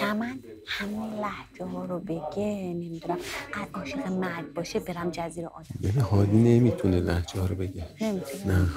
کمن همون لحجه ها رو بگه نمی‌دونم از عاشق مرد باشه برم جزیره آدم. ببین هادی نمی‌تونه لحجه ها رو بگه. نمی‌تونه. نه.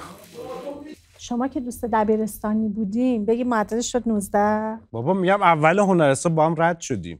شما که دوست دبیرستانی بودین بگی معدلش شد 19 بابا میگم اول هنرستان با هم رد شدیم.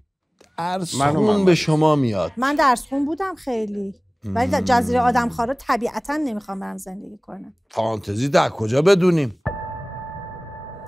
ارس من و خون محمد. به شما میاد. من درس خون بودم خیلی. ولی در جزیره آدم خارا طبیعتا نمی‌خوام برم زندگی کنم. فانتزی در کجا بدونیم؟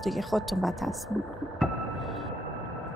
دیگه خودتون باید تصمیم.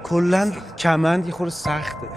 کلا کمند یه خورده سخته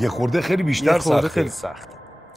یه خورده خیلی بیشتر یه خورده سخته خیلی سخته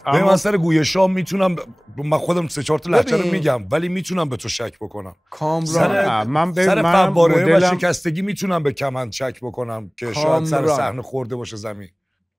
اما من سر گویشا می‌تونم من خودم سه چهار تا لهجه رو. میگم ولی می‌تونم به تو شک بکنم کامران سر من ببین، سر من فواره و مدلم- شکستگی می‌تونم به کمند شک بکنم که شاید سر. صحنه خورده باشه زمین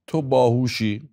تو باهوشی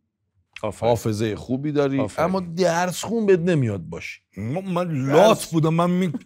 آفرین. حافظه خوبی داری آفرین. اما درس خون بد نمیاد باشی من, من لات بودم من می...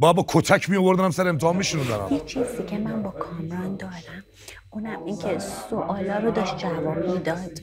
بابا کتک میوردنم سر امتحان میشنوندنم یه چیزی که من با کامران دارم. اونم این که سوالا رو داشت جواب می‌داد.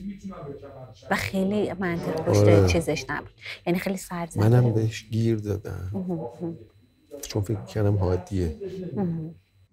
و خیلی منطق آره. چیزش نبود. یعنی خیلی سرزنده منم بهش گیر دادم. چون فکر کردم هادیه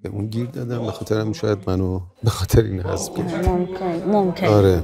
به اون گیر دادم. به خاطرم شاید منو به خاطر این حذف کرد. ممکن ممکن. آره.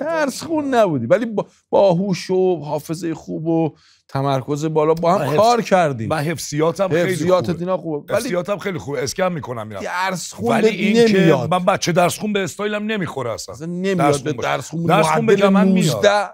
درس خون نبودی ولی با باهوش و حافظه خوب و تمرکز بالا. با هم حفظ- کار کردیم. و حفظیاتم خیلی حفظیات خوبه. دینا خوبه. ولی حفظیاتم خیلی خوبه. اسکم می‌کنم میرم. درس خون ولی این که نمیاد. من بچه درس خون به استایلم نمی‌خوره اصلا. اصلا نمیاد درس به خون. درس خون درس خون به کمن میاد. 19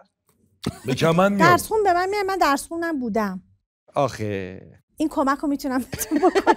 به کمن میاد. درس خون به من میاد. من درس خونم بودم. آخه. این کمک رو می‌تونم بهتون بکنم.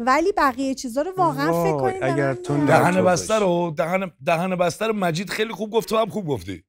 ولی بقیه چیزا رو واقعا فکر کنید اگر من تو دهن بسته. رو دهن دهن بسته رو مجید خیلی خوب گفت تو هم خوب گفتی.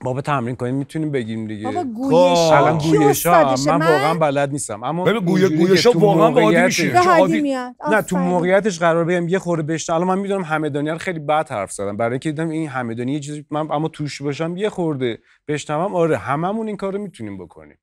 بابا تمرین کنیم می‌تونیم بگیم دیگه بابا خب، گویش الان گویشا استادشه؟ من؟ واقعا بلد نیستم اما ببین گوی- گویشا تو واقعا به عادی. به میاد نه تو. موقعیتش قرار بگم یه خورده بشن الان من می‌دونم همدانی رو خیلی بد حرف زدم برای اینکه دیدم این همدانی یه چیزی من اما توش باشم یه خورده بشنوم آره هممون این کارو می‌تونیم بکنیم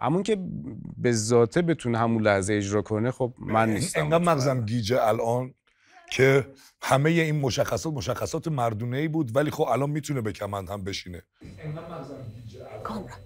اما که به ذاته بتونه همون لحظه اجرا کنه خب من نیستم انقدر مغزم گیجه الان که همه این مشخصات مشخصات مردونه ای بود ولی خب الان می‌تونه به کمند هم بشینه. کامران.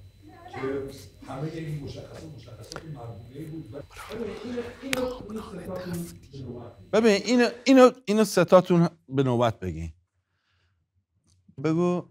ببین اینو اینو اینو ستاتون به نوبت بگین. بگو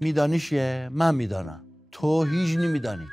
میدانی چیه؟ من می‌دانم. تو هیچ نمیدانی.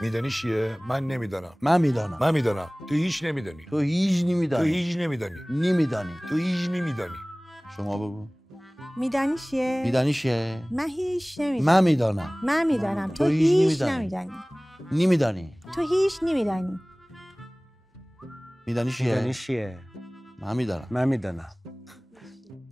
میدانی چیه؟ من نمی‌دانم. من می‌دانم. من می‌دانم. تو هیچ نمیدانی. تو هیچ تو نمیدانی هیچ نمیدانی. نمیدانی. تو هیچ نمیدانی. شما بگو. میدانی چیه؟ میدانی چیه؟ من هیچ نمی‌دونم من می‌دانم. من می‌دانم. تو تو هیچ نمی‌دانی. نمیدانی. تو هیچ نمیدانی. میدانی چیه؟ میدانی چیه؟ من می‌دانم. من می‌دانم.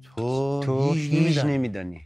تو, تو هیچ نمیدانی. نمیدانی.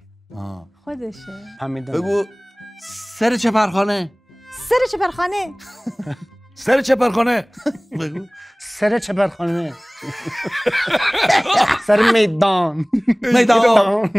خودشه. من می‌دانم. بگو. سر چه پرخانه؟ سر چپرخانه. سر چپرخانه. بگو. سر چپرخانه. سر میدان. میدان.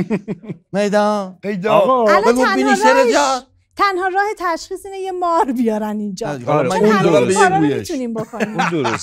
میدان. آقا بگو تنها بینی سر جا. تنها راه تشخیص اینه یه مار بیارن اینجا. آره، چون اون همه درست. کارا رو. می‌تونیم بکنیم.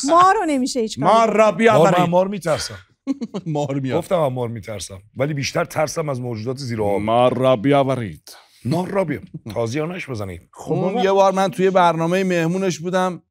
مار رو نمیشه هیچ کاری. مار را بیاورید مار میترسم. مار میاد. گفتم من مار میترسم. ولی بیشتر ترسم از موجودات زیر آب. مار را بیاورید. مار را بیم تازیانش بزنید خب اون یه بار من توی برنامه مهمونش بودم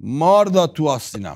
مار داد تو آستینم.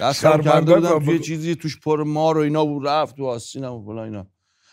دستم کرده بودم. توی چیزی توش پر مار و اینا بود رفت تو آستینم و فلان اینا.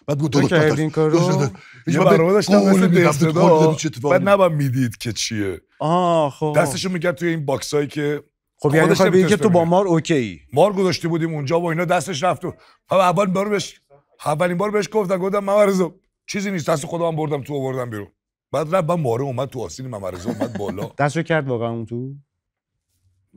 بعد گفت تو داداش، داداش، این کارو؟ یه برنامه داشتم مثل دستدا بعد. نباید می‌دید که چیه. آه خب. دستشو می‌کرد توی این باکسایی که خب یعنی می‌خوای بگی که تو با. مار اوکی مار گذاشته بودیم اونجا و اینا دستش رفت و اول بار بهش اولین بار بهش گفتم گفتم ممرزو چیزی نیست. دست خودم بردم تو آوردم بیرون. بعد رفت بعد ماره اومد تو آستین ممرزو اومد بالا. دستشو کرد واقعا اون تو؟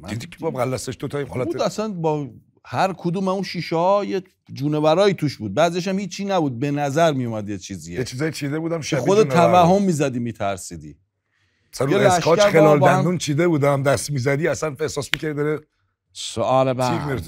دیدی که با غلسش تو تا این بود حالت اصلا با هر کدوم اون شیشه ها یه جونورایی توش بود. بعضیش هم هیچی نبود. به نظر می اومد یه چیزیه. یه چیزای چیده بودم که شبیه خود. توهم می‌زدی میترسیدی. سر اسکاچ خلال دندون چیده بودم دست می‌زدی اصلا احساس می‌کردی داره سوال بعد.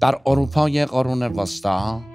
در اروپای قرون وسطا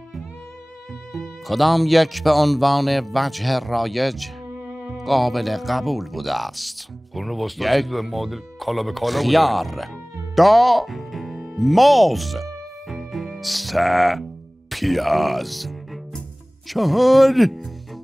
کدام یک به عنوان وجه رایج قابل قبول بوده است؟ قرون وسطا یک-؟ معادل کالا به کالا بوده. خیار. دا موز. سه پیاز. چهار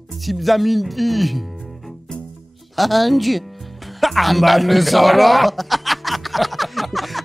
سیب زمینی پنج. انبر نسارا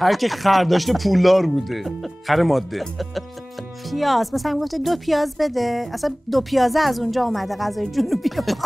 هر کی خر داشته پولدار بوده. خر ماده. پیاز. مثلا گفته دو پیاز بده. اصلا دو پیازه از اونجا اومده غذای جنوبی ما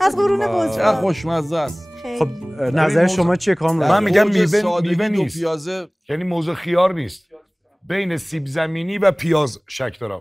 از قرون چقدر وسطا خوشمزه است. خب نظر شما چیه کامران؟ من میگم میوه میوه دو نیست. پیازه یعنی موضوع خیار نیست. بین سیب زمینی و پیاز شک دارم.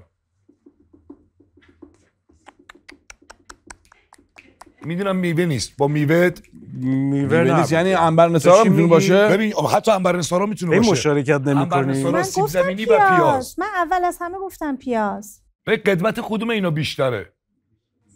می‌دونم میوه نیست. با میوه میوه میوه نیست. یعنی انبر نسارا می‌تونه؟ باشه؟ ببین حتی انبرنسارا می‌تونه به باشه. مشارکت انبر نمی‌کنی. نسارا من سیب گفتم زمینی و پیاز. من اول از همه گفتم پیاز. به قدمت کدوم اینا بیشتره؟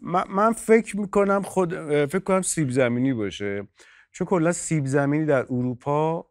من, من فکر می‌کنم خود فکر کنم سیب زمینی باشه. چون کلا سیب زمینی در اروپا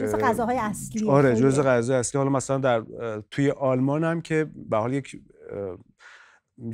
جز اه، غذاهای اصلی آره. جزء غذای اصلی. حالا مثلا در توی آلمان هم که به حال یک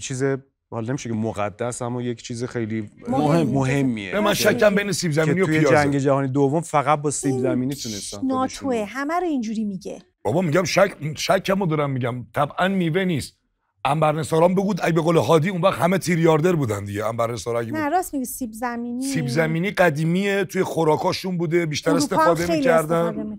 چیز حالا نمیشه که مقدس اما یک چیز خیلی مهم. مهمیه. به من شکم بین سیب زمینی و توی پیازه جنگ جهانی دوم فقط با سیب زمینی تونستن ناتوه. همه رو اینجوری میگه. بابا میگم شک شکمو دارم میگم. طبعا میوه نیست. انبرنساران بگو ای به قول هادی اون وقت همه تیریاردر بودن دیگه. انبرنسارا اگه بود. نه راست میگه سیب زمینی. سیب زمینی قدیمیه توی خوراکاشون بوده بیشتر استفاده خیلی می‌کردن.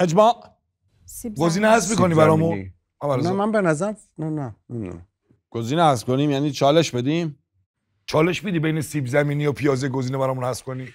اجماع؟ سیب گزینه. هست می‌کنی برامون. آقا نه. من به نظرم نه نه نه. گزینه هست کنیم؟ یعنی چالش بدیم؟ چالش میدی بین سیب زمینی و پیاز گزینه برامون هست کنی؟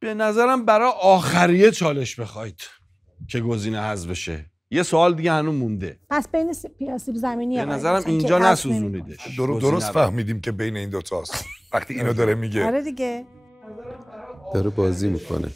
به نظرم برای آخریه چالش بخواید که گزینه حذف بشه. یه سوال دیگه هنوز مونده. پس بین سیب پیاز سیب زمینی به نظرم اینجا. نسوزونیدش. درست رو. فهمیدیم که بین این دوتاست وقتی اینو داره میگه. آره دیگه. داره بازی می‌کنه.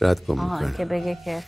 رد کن می‌کنه. که بگه که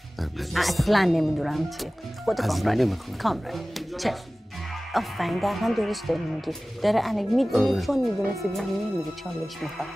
اصلا نمی‌دونم چیه. خود کامران. کامران. چه؟ آفرین در هم درست داری میگی داره الان می‌دونه آره. چون می‌دونه سیب زمینی میگه چالش می‌خواد.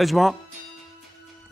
اجماع.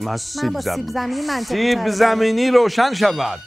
من سیب با سیب زمینی زمینی سیب زمینی روشن شود.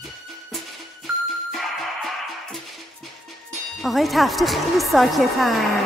آقای تفتی خیلی ساکتن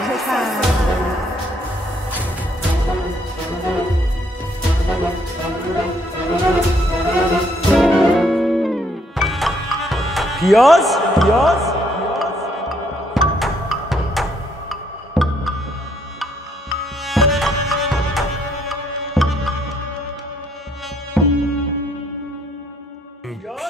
پیاز؟ پیاز؟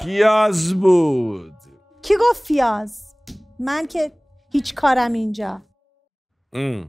پیاز بود. کی گفت پیاز من که هیچ کارم اینجا. ام.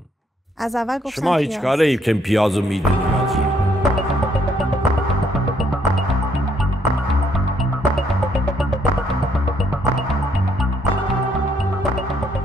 از اول گفتم شما هیچ. کاره ای که پیاز رو می‌دونی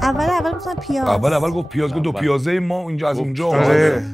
اول اول گفتم پیاز اول اول گفت پیاز گفت دو پیازه ما اینجا از اونجا آره.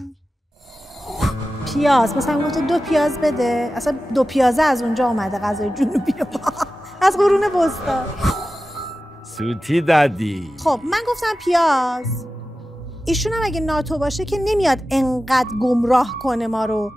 پیاز مثلا گفته دو پیاز بده. اصلا دو پیازه از اونجا اومده غذای جنوبی ما از قرون وسطا. سوتی دادی. خب من گفتم پیاز. ایشون هم اگه ناتو باشه که نمیاد انقدر گمراه کنه ما رو.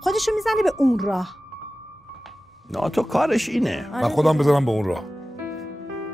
خودشو می‌زنه به اون راه. ناتو کارش اینه. آره من خودم دیگه. بذارم به اون راه.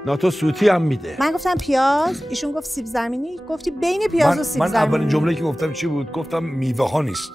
ناتو سوتی هم میده. من گفتم پیاز. ایشون گفت سیب زمینی. گفتی بین پیاز من, و سیب من زمینی. اولین جمله که گفتم چی بود؟ گفتم میوه ها نیست.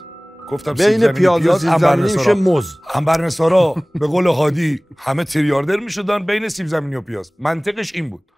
گفتم بین زمینی، پیاز و سیب زمینی میشه انبرنسارا. موز. انبرنسارا به قول هادی همه تریاردر می‌شدن بین سیب زمینی و پیاز. منطقش این بود.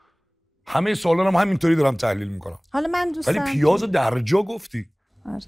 همه سوالان هم همینطوری دارم تحلیل می‌کنم. حالا من دوست ولی پیاز رو در جا گفتی. آره.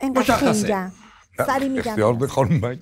انقدر. خنگم سری میگم. اختیار ده خانم من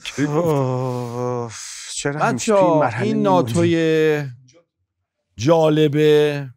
چرا این؟ ناتوی جالبه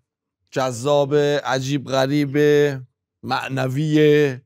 جذاب عجیب غریبه معنوی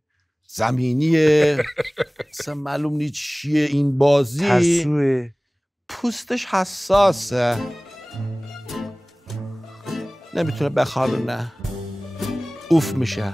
زمینیه اصلا معلوم نیست چیه این بازی. ترسوه. پوستش حساسه. نمی‌تونه بخارونه اوف میشه.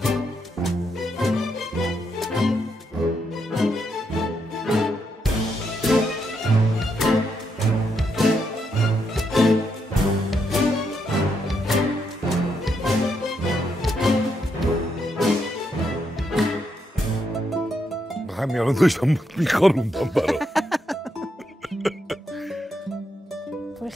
الان داشتم میخاروندم برا.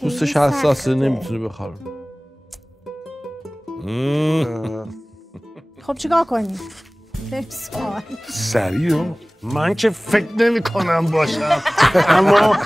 پوستش حساسه. نمی‌تونه اه، خب چیکار سوال سریع. ها من که فکر نمی کنم باشم. اما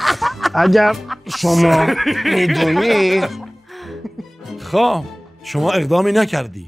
اگر شما می‌دونید خب شما اقدامی نکردی.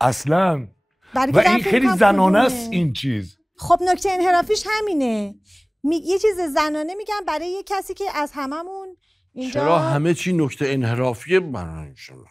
اصلا. و این خیلی زنانه است. این چیز. خب نکته انحرافیش همینه می... یه چیز زنانه میگم برای یه کسی که از هممون اینجا چرا همه چی نکته انحرافیه برای شما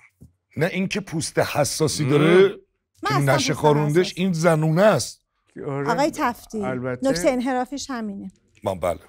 نه اینکه پوست حساسی داره که نشه خاروندش. این زنونه است آره. آقای تفتی البته. نکته انحرافیش همینه من بله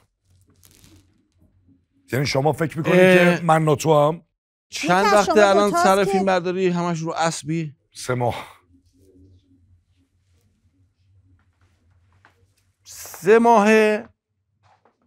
یعنی شما فکر می‌کنید اه. که من ناتو هم چند شما الان سر فیلم برداری همش رو اسبی سه ماه سه ماهه.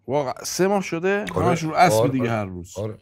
واقعا سه ماه شده. آره. همش رو اسبی آره، دیگه آره. هر روز. آره.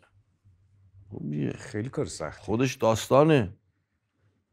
خب. خیلی کار سخت خودش داستانه.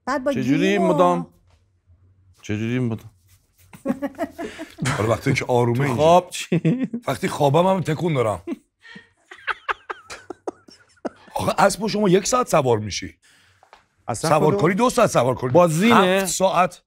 بعد با چجوری مدام؟ چجوری مدام؟ حالا وقتی که آرومه اینجا. خواب چی؟ وقتی خوابم هم تکون دارم. آخه اسب شما یک ساعت سوار میشی. اصلا سوار کنی دو ساعت سوار کنی. با زینه؟ هفت ساعت.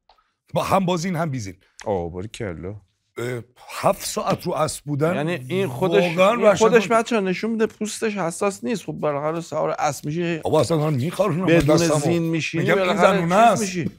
با هم بازین هم بیزین. آه باری کلا هفت ساعت رو اسب بودن یعنی این خودش این. خودش بچه نشون میده پوستش حساس نیست. خب بالاخره سوار اسب میشه بابا اصلا دارم میخارونم بدون. زین میشینی میگم این زنونه است. میشی.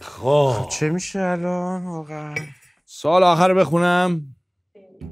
خب. چه میشه الان واقعا؟ سال آخر بخونم.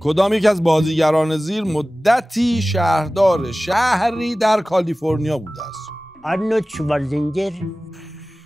کدام یک از بازیگران زیر مدتی شهردار شهری در کالیفرنیا بوده است؟ آرنولد شوارتزنگر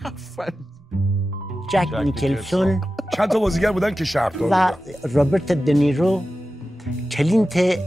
جک نیکلسون چند تا بازیگر بودن که شهردار و بودن. رابرت دنیرو کلینت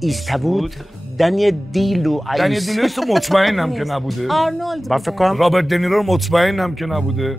ایستوود دنی دیلو دنیل دی لوئیس رو مطمئنم که نبوده. آرنولد من فکر بوده. کنم رابرت دنیرو رو مطمئنم که نبوده.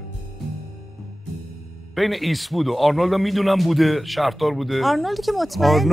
بین ایسپود و آرنولد هم می‌دونم بوده شهردار بوده. آرنولد که مطمئنم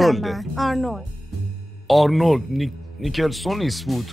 آرنولد. آرنولد. نیک... نیکلسون ایسپود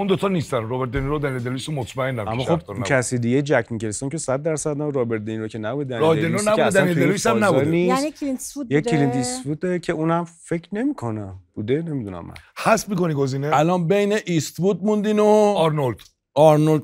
اون دوتا نیستن رابرت دنیرو و دینویس رو مطمئنم اما خب. کسی دیگه جک نیکلسون که 100 درصد نه رابرت دینیرو که نبود دنیل رابرت دنیرو دیویس که نبود، اصلا دیویس هم. نیست. یعنی کلینت سود یه بوده کلینت ایستوده که اونم فکر نمی‌کنم بوده نمی‌دونم من حذف می‌کنی گزینه الان بین ایستوود موندین و آرنولد آرنولد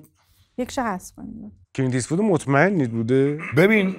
یکشو هست کنیم کلینت ایستوود مطمئنید بوده ببین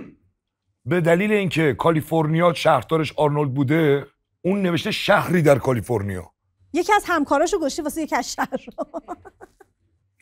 به دلیل اینکه کالیفرنیا شهردارش آرنولد بوده اون نوشته شهری در کالیفرنیا یکی از همکاراشو گشته واسه یک از شهر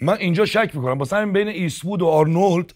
من اینجا شک می‌کنم. واسه همین بین ایستوود و آرنولد.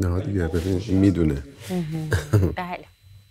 نه دیگه ببین می‌دونه. بله.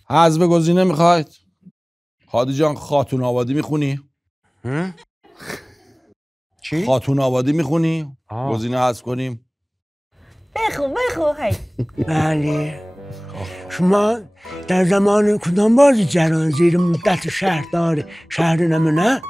حذف گزینه می‌خواید هادی جان خاتون آبادی می‌خونی؟ چی؟ خاتون آبادی می‌خونی؟ آه. گزینه حذف کنیم. بخو بخو هی. بله. شما در زمان کدام بازیگران زیر مدت شهردار شهر نمونه؟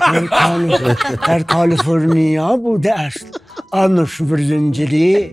در, کال... در کالیفرنیا بوده است. آرنولد شوارزنگری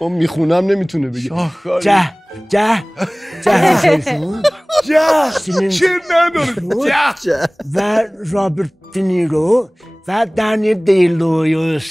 ما می‌خونم نمی‌تونه بگه. جه جه جه. جه. چه نداره؟ جه. و رابرت دنیرو و دنیل دیلویوس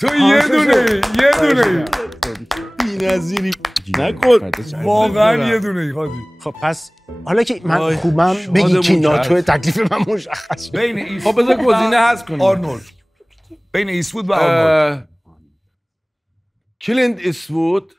تو یه دونه یه دونه. بی‌نظیری. نکن. واقعا یه دونه هادی خب پس حالا که من خوبم بگی کرد. ناتوه تکلیف من مشخص. بین ایسپود خب بذار گزینه حذف کنیم. آرنولد. بین ایستوود و آرنولد. کلینت ایستوود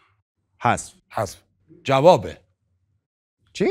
حذف. حذف. جوابه. چی؟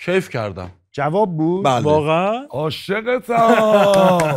کیف کردم. جواب بود؟ بله. واقعا؟ عاشقتم.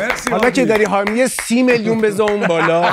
مرسی حالا. که داری حامی سی میلیون بذار اون بالا.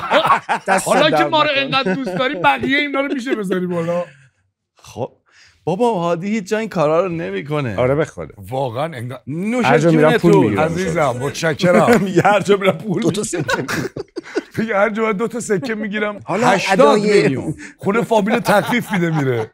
حالا که ما رو نکن. اینقدر دوست داری بقیه اینا رو میشه بذاری بالا. خب. بابا هادی هیچ جا این کارا رو نمی‌کنه. آره بخوره واقعا انقدر نوش جون تو. می‌گیرم. عزیزم متشکرم. هر جا میرم پول دو تا سکه دیگه هر جا دو تا سکه می‌گیرم. حالا 80 ادای میلیون. خونه فامیل تخفیف میده میره.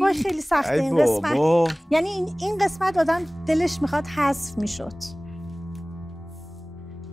وای خیلی سخته. ای این قسمت بابا یعنی این, این قسمت آدم دلش می‌خواد حذف می‌شد.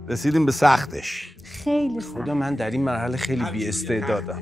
رسیدیم به سختش. خیلی سخت. خدا من در این مرحله خیلی بی استعدادم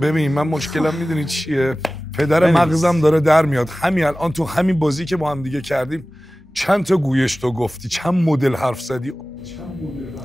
ببین من مشکلم می‌دونی چیه؟ پدر مغزم داره در میاد. همین الان تو همین بازی که با هم دیگه کردیم چند تا گویش تو گفتی چند مدل حرف زدی؟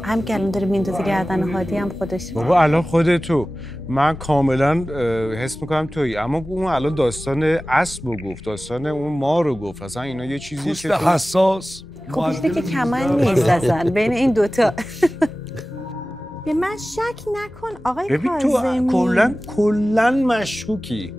هم که الان داره میندازه گردن هادی هم خودش. بابا الان خودتو. من کاملا حس می‌کنم تویی. اما اون الان داستان اسب رو گفت داستان اون ما رو گفت. اصلا اینا یه چیزیه پوست که تو- حساس. خب که کمن نیست اصلا بین این دوتا به من شک نکن آقای ببین تو کاظمی. کلا کلا مشکوکی.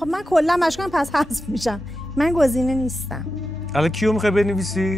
خب من کلا مشکوکم پس حذف میشم. من گزینه نیستم. الان کیو می‌خوای بنویسی؟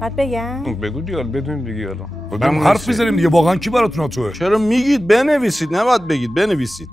بعد بگم. بگو دیال بدون دیگه حالا. بگم حرف می‌زنیم دیگه. واقعا کی براتون ناتوه چرا میگید؟ بنویسید. نباید بگید. بنویسید.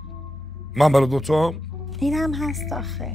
من برای دوتا این هم هست آخه.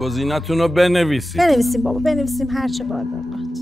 گزینتون رو بنویسید. بنویسیم بابا. بنویسیم هرچه باد باد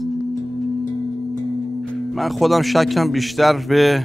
من خودم شکم بیشتر به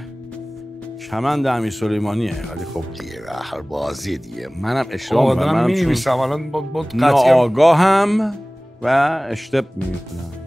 کمند امیر سلیمانیه. ولی خب دیگه هر بازی دیگه. منم اشتباه می‌کنم. منم چون الان با, قطعی ناآگاهم و اشتب می‌کنم.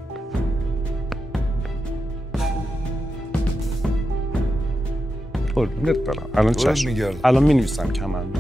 قربونت برم الان چشم. می‌گردم. الان می نویسم کمند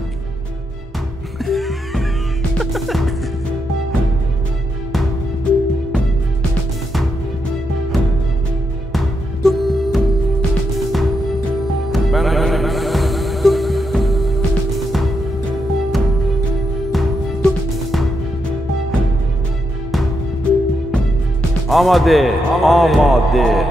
آماده. آماده.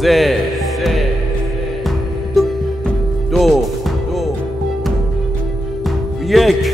سه. یک.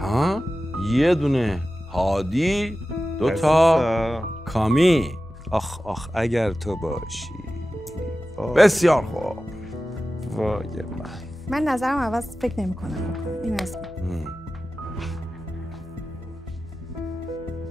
ها؟ یه دونه. هادی دو تا. کامی. آخ آخ اگر تو باشی. بسیار خوب. وای من. من نظرم عوض فکر نمی کنم این از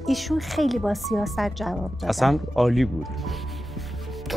ایشون خیلی با سیاست جواب داد اصلا عالی بود.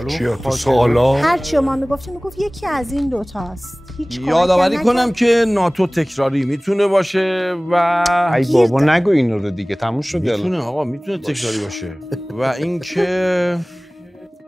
چیا تو سوالا؟ هر چی ما می‌گفتیم می‌گفت یکی از این دوتاست. هیچ کمکی یادآوری کنم. که ناتو تکراری می‌تونه باشه و ای بابا نگو اینو رو دیگه تموم شد می‌تونه. آقا می‌تونه تکراری باشه. و اینکه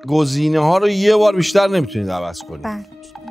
گزینه ها رو یه بار بیشتر نمی‌تونید عوض کنید. بله.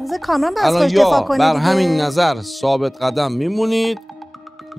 بس الان یا بر. همین نظر ثابت قدم میمونید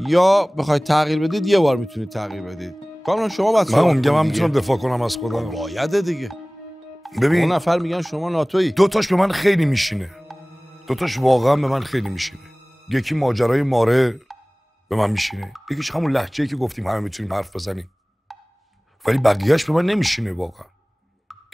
یا بخواید تغییر بدید یه بار می‌تونید تغییر بدید. کامران شما باید من اونگه من می‌تونم. دفاع کنم از خودم. بایده دیگه. اون ببین نفر میگن شما ناتویی. دو تاش به من خیلی میشینه. دو تاش واقعا به من خیلی میشینه. یکی ماجرای ماره به من میشینه. یکیش همون لحجه که گفتیم همه می‌تونیم حرف بزنیم. ولی بقیهش به من نمیشینه واقعا.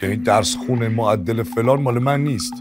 یعنی درس خونه معدل فلان مال من نیست.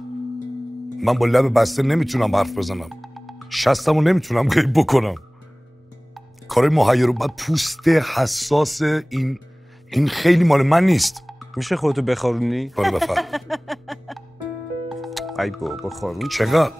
من با لب بسته نمی‌تونم حرف بزنم. شستمو نمی‌تونم غیب بکنم. کار محیر رو بعد پوست حساس این این خیلی مال من نیست. میشه خودتو بخارونی؟ بله بفرم. ای بابا خارون. چقدر؟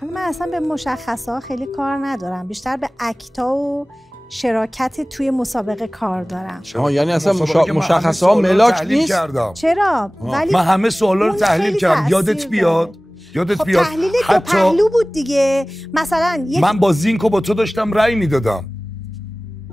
حالا من اصلا به مشخصه ها خیلی کار ندارم. بیشتر به اکتا و شراکت توی مسابقه کار دارم. آها یعنی اصلا مشا... مشخصه همه ها ملاک نیست؟ کردم. چرا؟ ولی من همه سوالا رو تحلیل کردم. یادت داره. بیاد؟ یادت خب بیاد تحلیل دو پهلو بود دیگه. مثلا یک من با زینکو با تو داشتم رأی می‌دادم.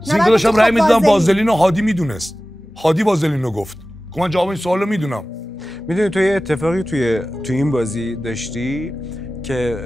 زینکو داشتم تو رأی خب می‌دادم وازلین. و هادی می‌دونست. هادی وازلین رو گفت. که من جواب این سوال رو می‌دونم. می‌دونی تو یه اتفاقی توی تو این بازی داشتی که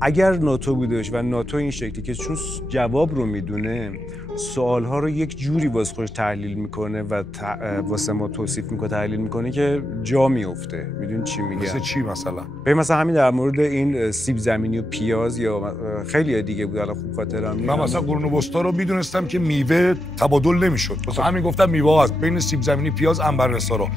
اگر ناتو بودش و ناتو این شکلی که چون جواب رو می‌دونه سوالها رو یک جوری واسه خودش تحلیل می‌کنه و ت- واسه ما توصیف می‌کنه تحلیل می‌کنه که جا میفته می‌دونی چی میگم مثل چی مثلا؟ به مثلا همین در مورد این سیب زمینی و پیاز یا خیلی دیگه بود. الان خوب خاطرم من. مثلا قرون وسطا رو می‌دونستم که میوه تبادل نمی‌شد. مثلا همین گفتم میوه هست. بین سیب زمینی پیاز انبرنسارا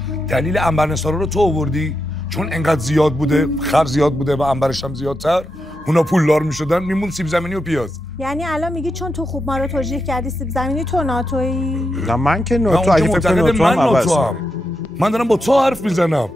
دلیل انبرنسارا رو تو آوردی؟ چون انقدر زیاد بوده خر زیاد بوده و انبرش هم زیادتر. اونا پولدار می‌شدن میمون سیب زمینی و پیاز. یعنی الان میگی چون تو خوب ما رو توجیه کردی سیب زمینی تو ناتوی نه من که نه ناتو اگه فکر کنی ناتو من ناتو. هم من دارم با تو حرف می‌زنم.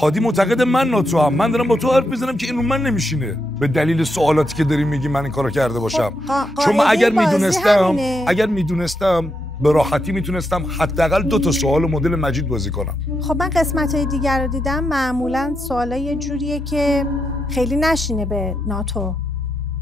هادی معتقد من ناتو هم من دارم با تو حرف می‌زنم که این رو من نمیشینه. به دلیل سوالاتی که داری میگی من این کارو کرده باشم. قا- چون من قاعده اگر می‌دونستم. اگر می‌دونستم به راحتی می‌تونستم حداقل دو تا سوال مدل مجید بازی کنم. خب من قسمت های دیگر رو دیدم. معمولا سوالا یه جوریه که خیلی نشینه به ناتو.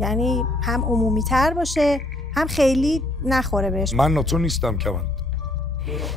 یعنی هم عمومی تر باشه هم خیلی نخوره بهش. من ناتو نیستم کمند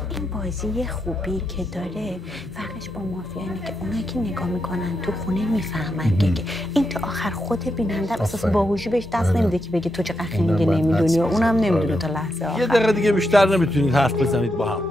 این بازی یه خوبی که داره فرقش با مافیا اینه که اونایی که نگاه می‌کنن تو خونه می‌فهمن که این تو آخر خود بیننده اساس. باهوشی بهش دست بله. نمیده که بگه تو چقدر خنگه باید نمی‌دونی و اونم. نمی‌دونه آره. تا لحظه یه آخر دقیقه دیگه بیشتر نمی‌تونید حرف بزنید با هم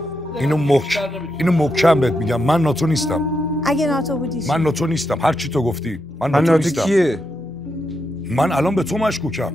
اینو مک اینو محکم بهت میگم من ناتو نیستم اگه ناتو بودی؟ من ناتو نیستم هر چی تو گفتی من من ناتو ناتو نیستم کیه من الان به تو مشکوکم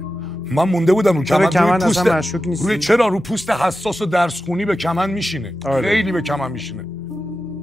من مونده بودم رو کمن روی کمن اصلا پوست. روی چرا؟ رو پوست حساس و درس خونی به کمن میشینه. آره. خیلی به کمن میشینه.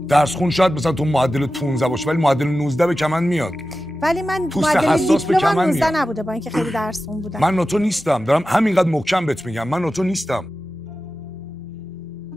درس خون شاید مثلا تو معدل 15 باشه ولی معدل 19 به کمن میاد. ولی من پوست معدل حساس به دیپلمم کمن 19 میاد. نبوده با اینکه خیلی درسون بودم. من ناتو نیستم. دارم همینقدر محکم بهت میگم. من ناتو نیستم.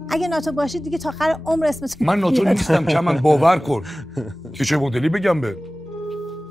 اگه ناتو باشید دیگه تا آخر عمر اسمتون من ناتو. نیستم. که من باور کن. که چه مدلی بگم به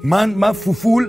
من من فوفول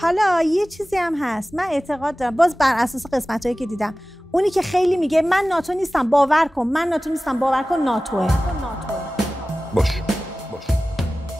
حالا یه چیزی هم هست. من اعتقاد دارم. باز بر اساس قسمت هایی که دیدم. اونی که خیلی میگه من ناتو نیستم باور کن. من ناتو نیستم باور کن ناتوه. باش.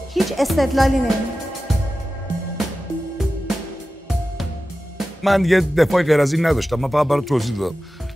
هیچ استدلالی نمیده من دیگه دفاع غیر از این نداشتم. من فقط برای توضیح دادم.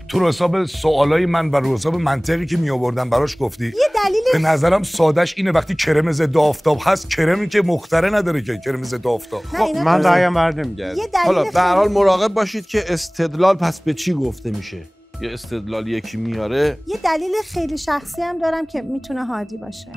تو رو حساب سوالای من و رو حساب منطقی که می آوردم براش گفتی یه دلیل به نظرم سادش اینه وقتی کرم ضد آفتاب هست کرمی که مختره نداره که کرم ضد آفتاب نه، اینا من. رایم بر نمیگرد یه دلیل حالا به هر حال مراقب باشید که استدلال پس به چی گفته میشه یه استدلال یکی میاره یه دلیل خیلی شخصی هم دارم که می‌تونه هادی باشه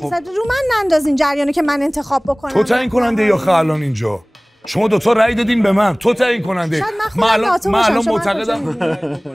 خب. زد. رو من نندازین جریانو که من انتخاب بکنم تو تعیین کننده یا خه الان اینجا شما دوتا رأی دادین به من. تو تعیین کننده. من الان الان شما معتقدم.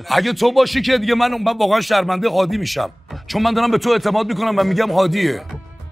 اگه تو باشی که دیگه من من واقعا شرمنده هادی میشم. چون من دارم به تو اعتماد می‌کنم و میگم هادیه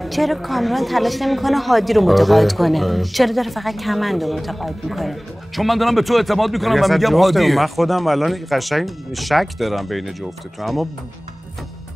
چرا کامران تلاش نمی‌کنه هادی رو متقاعد کنه؟ چرا داره فقط کمند رو متقاعد می‌کنه؟ چون من دارم به تو اعتماد می‌کنم و میگم. هادیه من خودم الان قشنگ شک دارم بین جفتتون. اما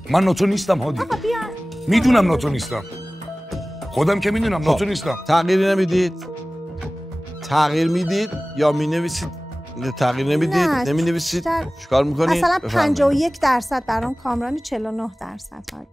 من ناتو نیستم هادی می‌دونم ناتو نیستم. خودم که می‌دونم خب. ناتو نیستم. تغییری نمی‌دید؟ تغییر می‌دید یا می نویسید تغییر نمی‌دید؟ نمی نویسید بیشتر- چیکار می‌کنید؟ مثلا 51 درصد برام کامرانی 49 درصد هادی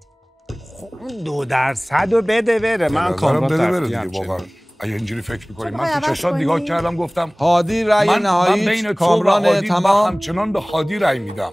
اون دو درصد رو بده بره. من کامران بده بره دیگه واقعا. اگه اینجوری فکر می‌کنی. تو من تو عوض چشات؟ نگاه کردم گفتم هادی رأی من نهایی کامران تمام. همچنان به هادی رأی میدم.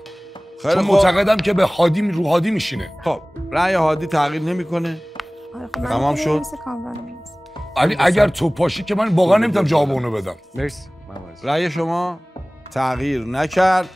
خیلی چون خوب. معتقدم که به هادی رو هادی میشینه. خب رأی هادی تغییر نمی‌کنه. آره خب تمام شد؟ کامران. علی اگر تو پاشی که من واقعا نمی‌تونم جواب اونو بدم. مرسی. رأی شما تغییر نکرد.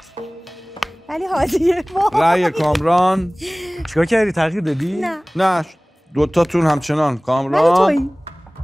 ولی هادیه رأی کامران. چیکار کردی؟ تغییر دادی؟ نه. نه. دوتاتون همچنان. ولی کامران تویی.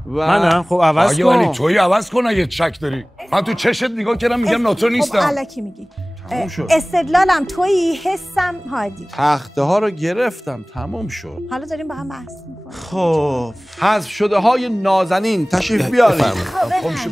و منم. خب عوض اگه ولی کن. توی عوض کن اگه شک داری. من تو چشت نگاه کردم میگم ناتو خب نیستم. علکی میگی. تموم شد. استدلالم تویی حسم. هادی. تخته ها رو گرفتم تمام شد. حالا داریم با هم بحث می‌کنیم. خب. حذف شده های نازنین تشریف بیارید. خواهش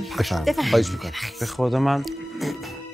می‌کنم. به خدا من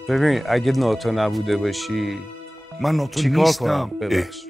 ببین اگه ناتو نبوده باشی من ناتو چیکار نیستم. ببخش.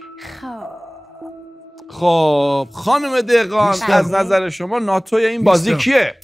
خب. خانم دقان. از نظر شما ناتوی این بازی. کیه؟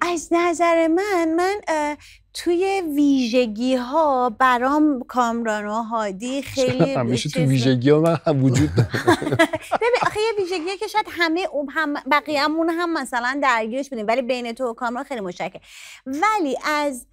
از نظر من من توی ویژگی ها برام کامران و هادی خیلی همیشه تو ویژگی ها من هم وجود ببین آخه یه ویژگیه که شاید همه هم بقیه‌مون هم مثلا درگیرش بودیم ولی بین تو و کامران خیلی مشترکه. ولی از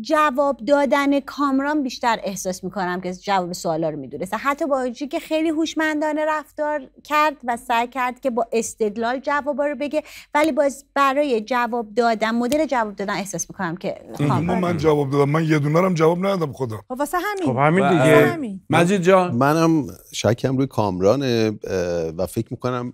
جواب دادن کامران بیشتر احساس می‌کنم که جواب سوالا رو می‌دونسته حتی با وجودی که خیلی هوشمندانه رفتار کرد و سعی کرد که با استدلال جوابا رو بگه ولی باز برای جواب دادن مدل جواب دادن احساس می‌کنم که کامران من جواب دادم. من یه دونه هم جواب ندادم خودم خب واسه همین. خب همین دیگه. همین. مجید جان. منم شکم روی کامرانه اه، و فکر می‌کنم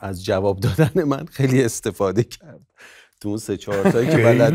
از جواب دادن من خیلی استفاده کرد. تو اون سه چهار تایی که بلد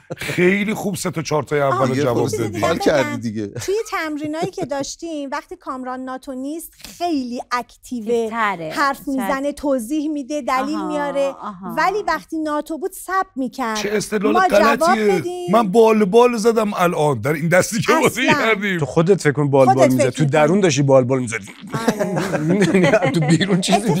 خیلی خوب سه تا چهار تای اول جواب دادی. حال. کردی دیگه. توی تمرینایی که داشتیم وقتی کامران ناتو نیست خیلی اکتیوه. تره. حرف می‌زنه توضیح میده دلیل آها، میاره. آها. ولی وقتی ناتو بود سب می‌کرد. چه استدلال ما جواب غلطیه. من بال بال زدم الان. در این دستی که بازی. کردیم. تو خودت فکر کن بال بال می‌زد فکر تو. درون داشتی بال بال می‌زدی. آره. تو بیرون چیزی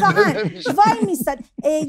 وای میستاد.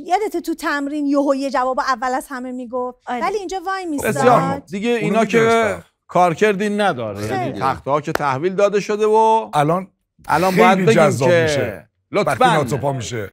یادت تو تمرین یهو یه جواب اول از همه می‌گفت؟ آره. ولی اینجا وای بسیار دیگه اینا که. کارکردی نداره. یعنی. تخته ها که تحویل داده شده و الان الان باید بگیم که میشه. وقتی ناتو پا لطفاً میشه.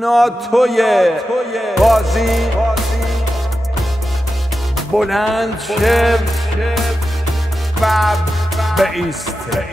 ناتوی بازی. بلند شه و بیسته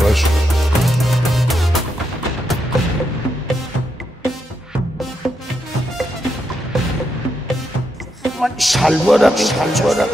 باش. شلوارم شلوارم.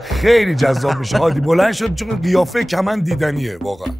خیلی جذاب میشه. هادی بلند شد چون قیافه کمن دیدنیه واقعا.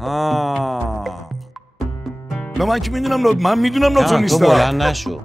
آه. نه من که می‌دونم. من می‌دونم ناتو نه، تو نیستم. بلند نشو.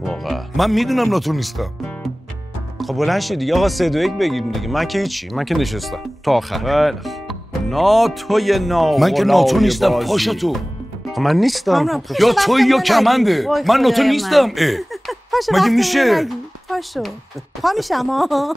واقعا. من می‌دونم ناتو نیستم. خب بلند شد دیگه. آقا سه دو یک بگیریم دیگه. من که هیچی. من که نشستم. تا آخر. ناتوی نا من که ناتو نیستم پاشو تو. من نیستم. یا توی یا کمنده من ناتو من. نیستم اه. پاشو مگه میشه؟ پاشو پا میشم ها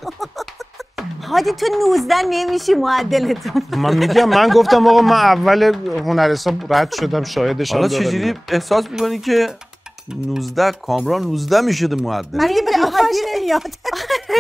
هادی تو 19 نمیشی معدلتون من میگم من گفتم آقا من اول هنرستان رد شدم شاهدش هم حالا. چجوری احساس می‌کنی که 19 کامران 19 می‌شده معدل. من دیگه به هادی نمیاد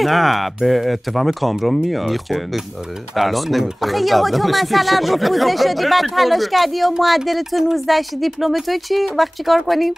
نه به اتفاق کامران میاد. می‌خورد بهتره درس الان خونه. نمی‌خوره آخه یهو تو مثلا رفوزه شدی بعد تلاش کردی و معدل تو 19 شی دیپلم تو چی؟ وقت چیکار کنیم؟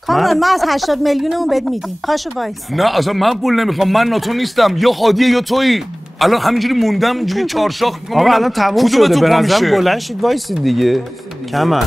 کامران ما از 80 میلیونمون بهت میدیم. پاشو وایس. نه اصلا من پول نمی‌خوام. من ناتو نیستم. یا هادیه یا تویی. الان همینجوری موندم اینجوری چارشاخ می‌کنم. آقا الان تموم شده. به نظرم بلند شید وایسید دیگه. کمن.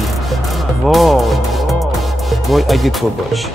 وای. وای اگه تو باشی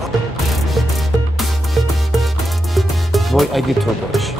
وای اگه تو باشی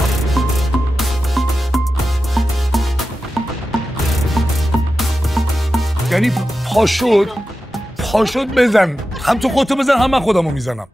یعنی پاشد پاشد بزن. هم تو خودتو بزن هم من خودمو می‌زنم.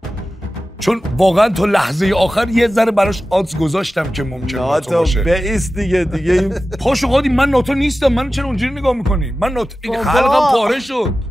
چون واقعا تا لحظه آخر یه ذره براش آدز گذاشتم که ممکن ناتو ناتو باشه. بیس دیگه دیگه این پاشو قادی من ناتو نیستم. من چرا اونجوری نگاه می‌کنی؟ من ناتو. خلقم پاره شد.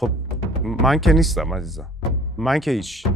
خب من که نیستم عزیزم. من که هیچ.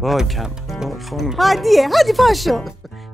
وای کم. هادیه هادی پاشو.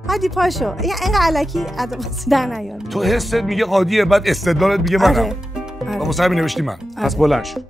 هادی پاشو. این اینقدر علکی ادواسی در نیار. تو حست میگه هادیه بعد استدلالت میگه منم. آره. و آره نوشتی من. پس بلند شو.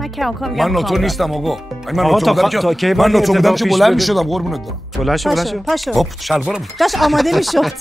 من کم کم من ناتو نیستم آقا. من آقا ناتو تا بودم که من ناتو بودم که بلند؟ می‌شدم؟ قربونت برم. بلند شو بلند پاشو شو. پاشو. خب شلوارم داشت آماده می‌شد.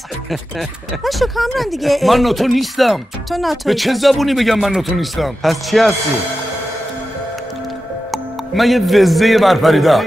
پاشو کامران دیگه. من ناتو نیستم. تو ناتو به چه زبونی بگم من ناتو نیستم؟ پس چی هستی؟ من یه وزه برپریدم.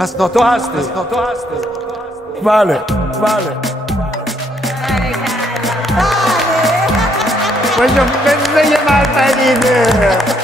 پس ناتو هستی؟ بله. بله. باشه بزنه یه مرپریده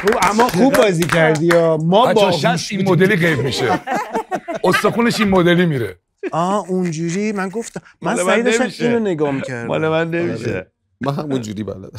خوب اما خوب بازی کردی یا ما با این مدلی غیب میشه. استخونش این مدلی میره. آه اونجوری من گفتم من مال من سعی داشتم. اینو نگاه می‌کردم. مال من نمیشه. من همون جوری بلدم.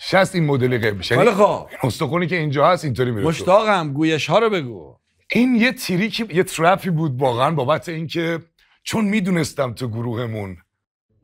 شست این مدلی غیب میشه. خیلی یعنی خوب استخونی که اینجا هست اینطوری میره. مشتاقم گویش ها رو بگو. این یه تریکی یه ترپی بود واقعا بابت اینکه چون می‌دونستم تو گروهمون.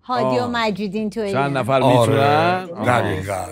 هادی و. مجیدین تو چند نفر آره. می‌تونن؟ دقیقا.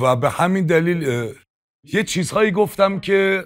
و به همین دلیل یه چیزهایی گفتم که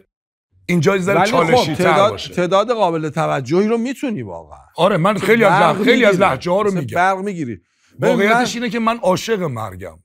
اینجا یه ذره چالشی خب تر تعداد, باشه. تعداد قابل توجهی رو می‌تونی واقعا. آره من خیلی از لح... خیلی از می‌گیری. لحجه ها رو مثل میگم. برق می‌گیری. واقعیتش اینه که من عاشق مرگم.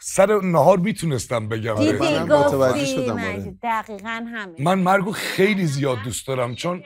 سر نهار می‌تونستم بگم. دیدی گفتی شدم، آره. دقیقا همین من مرگو خیلی زیاد دوست دارم چون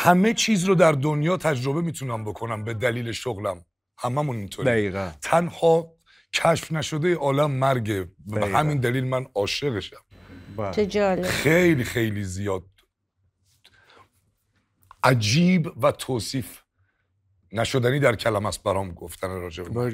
همه چیز رو در دنیا تجربه می‌تونم بکنم به دلیل شغلم. هممون اینطوری. دقیقا. تنها کشف نشده عالم مرگه به. همین دلیل من عاشقشم. چه جالب. خیلی خیلی زیاد عجیب و توصیف نشدنی در کلم است برام گفتن راجع به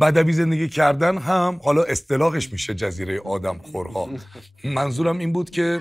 بدوی زندگی کردن هم حالا اصطلاحش میشه جزیره آدم خورها. منظورم این بود که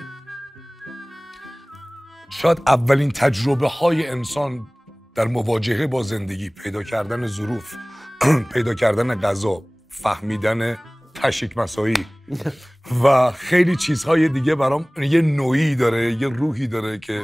شاید اولین تجربه های انسان در مواجهه با زندگی پیدا کردن ظروف پیدا کردن غذا فهمیدن تشیک مسایی و خیلی چیزهای دیگه برام یه نوعی داره یه روحی داره که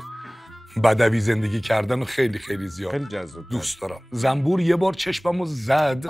بدوی زندگی کردن رو خیلی خیلی زیاد خیلی دوست دارم. زنبور یه بار چشممو زد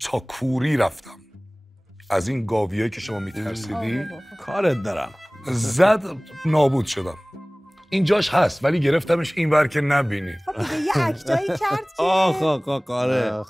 تا کوری رفتم. از این گاویه که شما میترسیدی؟ کارت دارم. زد نابود شدم. اینجاش هست ولی گرفتمش اینور که نبینی. خب دیگه یه اکتایی کرد که آخ آخ آخ آره.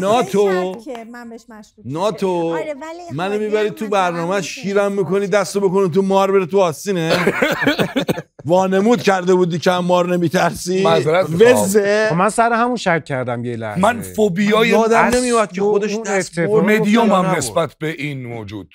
ناتو. کرد که من بهش مشکوک ناتو. آره، ولی منو هادی می‌بری تو برنامه شیرم می‌کنی دستو بکنه تو مار بره تو آستینه وانمود کرده بودی که هم مار نمیترسی. وزه. خب من سر همون شک کردم یه لحظه. من فوبیای یادم اصل نمیاد که خودش دست. مدیوم هم. نسبت به این موجود.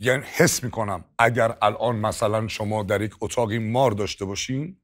یعنی حس می‌کنم اگر الان مثلا شما در یک اتاقی مار داشته باشین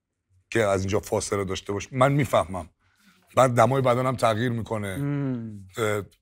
که از اینجا فاصله داشته باش من می‌فهمم. بعد دمای بدنم تغییر می‌کنه.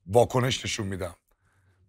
واکنش نشون میدم.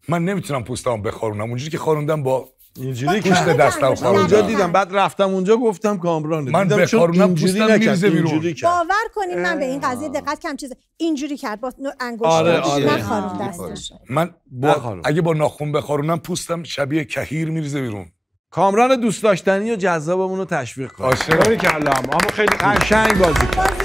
من نمی‌تونم پوستمو بخارونم. اونجوری که خاروندم با اینجوری که دستم اونجا دیدم بعد رفتم اونجا گفتم کامرانه من دیدم چون اینجوری میریزه بیرون. اینجوری کرد. باور کنید من به این قضیه دقت کم چیز اینجوری کرد با انگشت آره، آره. دستش. من با اگه با ناخون بخارونم پوستم شبیه کهیر میریزه بیرون. کامران دوست داشتنی و جذابمون رو تشویق کن عاشق. کردم. اما خیلی قشنگ بازی کن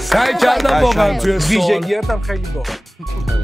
سعی کردم واقعا توی سوال ویژگیات هم خیلی با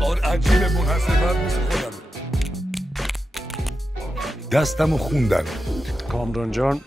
آره عجیبه منحصر بعد مثل خودم دستمو خوندن. کامران جان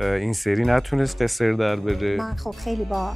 این سری نتونست قصر در بره من خب خیلی با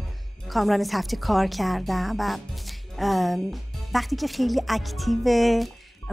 کامران تفتی کار کردم و وقتی که خیلی اکتیو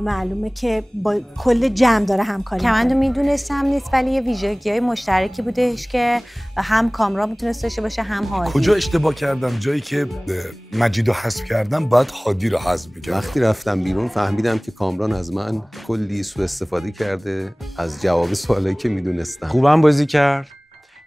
معلومه که با کل جمع داره همکاری کمندو می‌کنه. می‌دونستم نیست ولی یه ویژگی های مشترکی بودش که هم کامران می‌تونست داشته باشه هم هادی. کجا اشتباه کردم؟ جایی که اه، مجیدو حذف کردم باید هادی رو حذف می‌کردم. وقتی رفتم بیرون فهمیدم که کامران از من کلی سوء استفاده کرده از جواب سوالایی که می‌دونستم. خوبم بازی کرد.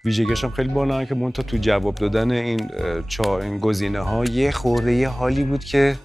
ویژگیش هم خیلی بالا که مونتا تو جواب دادن این چهار این گزینه ها یه خورده یه حالی بود که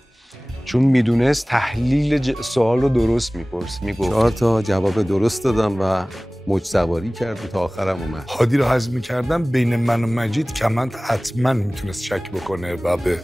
چون می‌دونست تحلیل ج- سوال رو درست میپرس می‌گفت. چهار تا جواب درست دادم و موج سواری کرد و تا آخرم اومد. هادی رو حذف می‌کردم بین من و مجید کمند حتما می‌تونست شک بکنه و به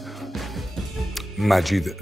مجید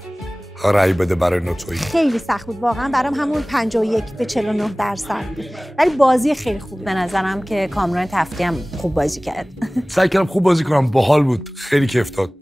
رأی بده برای نوتوی خیلی سخت بود. واقعا برام همون 51 به 49 درصد بود. ولی بازی خیلی خوبی به نظرم که کامران تفتی هم خوب بازی کرد. سعی کردم خوب بازی کنم. باحال بود. خیلی کیف داد.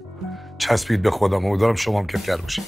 چسبید به خودم. امیدوارم شما هم کیف کرده باشید.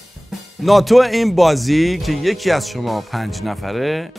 ناتو این بازی که یکی از شما پنج نفره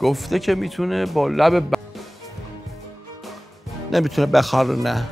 گفته که می‌تونه با لب ب... نمی‌تونه بخارونه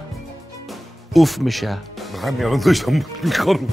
اوف میشه. همین الان داشتم می‌خورم.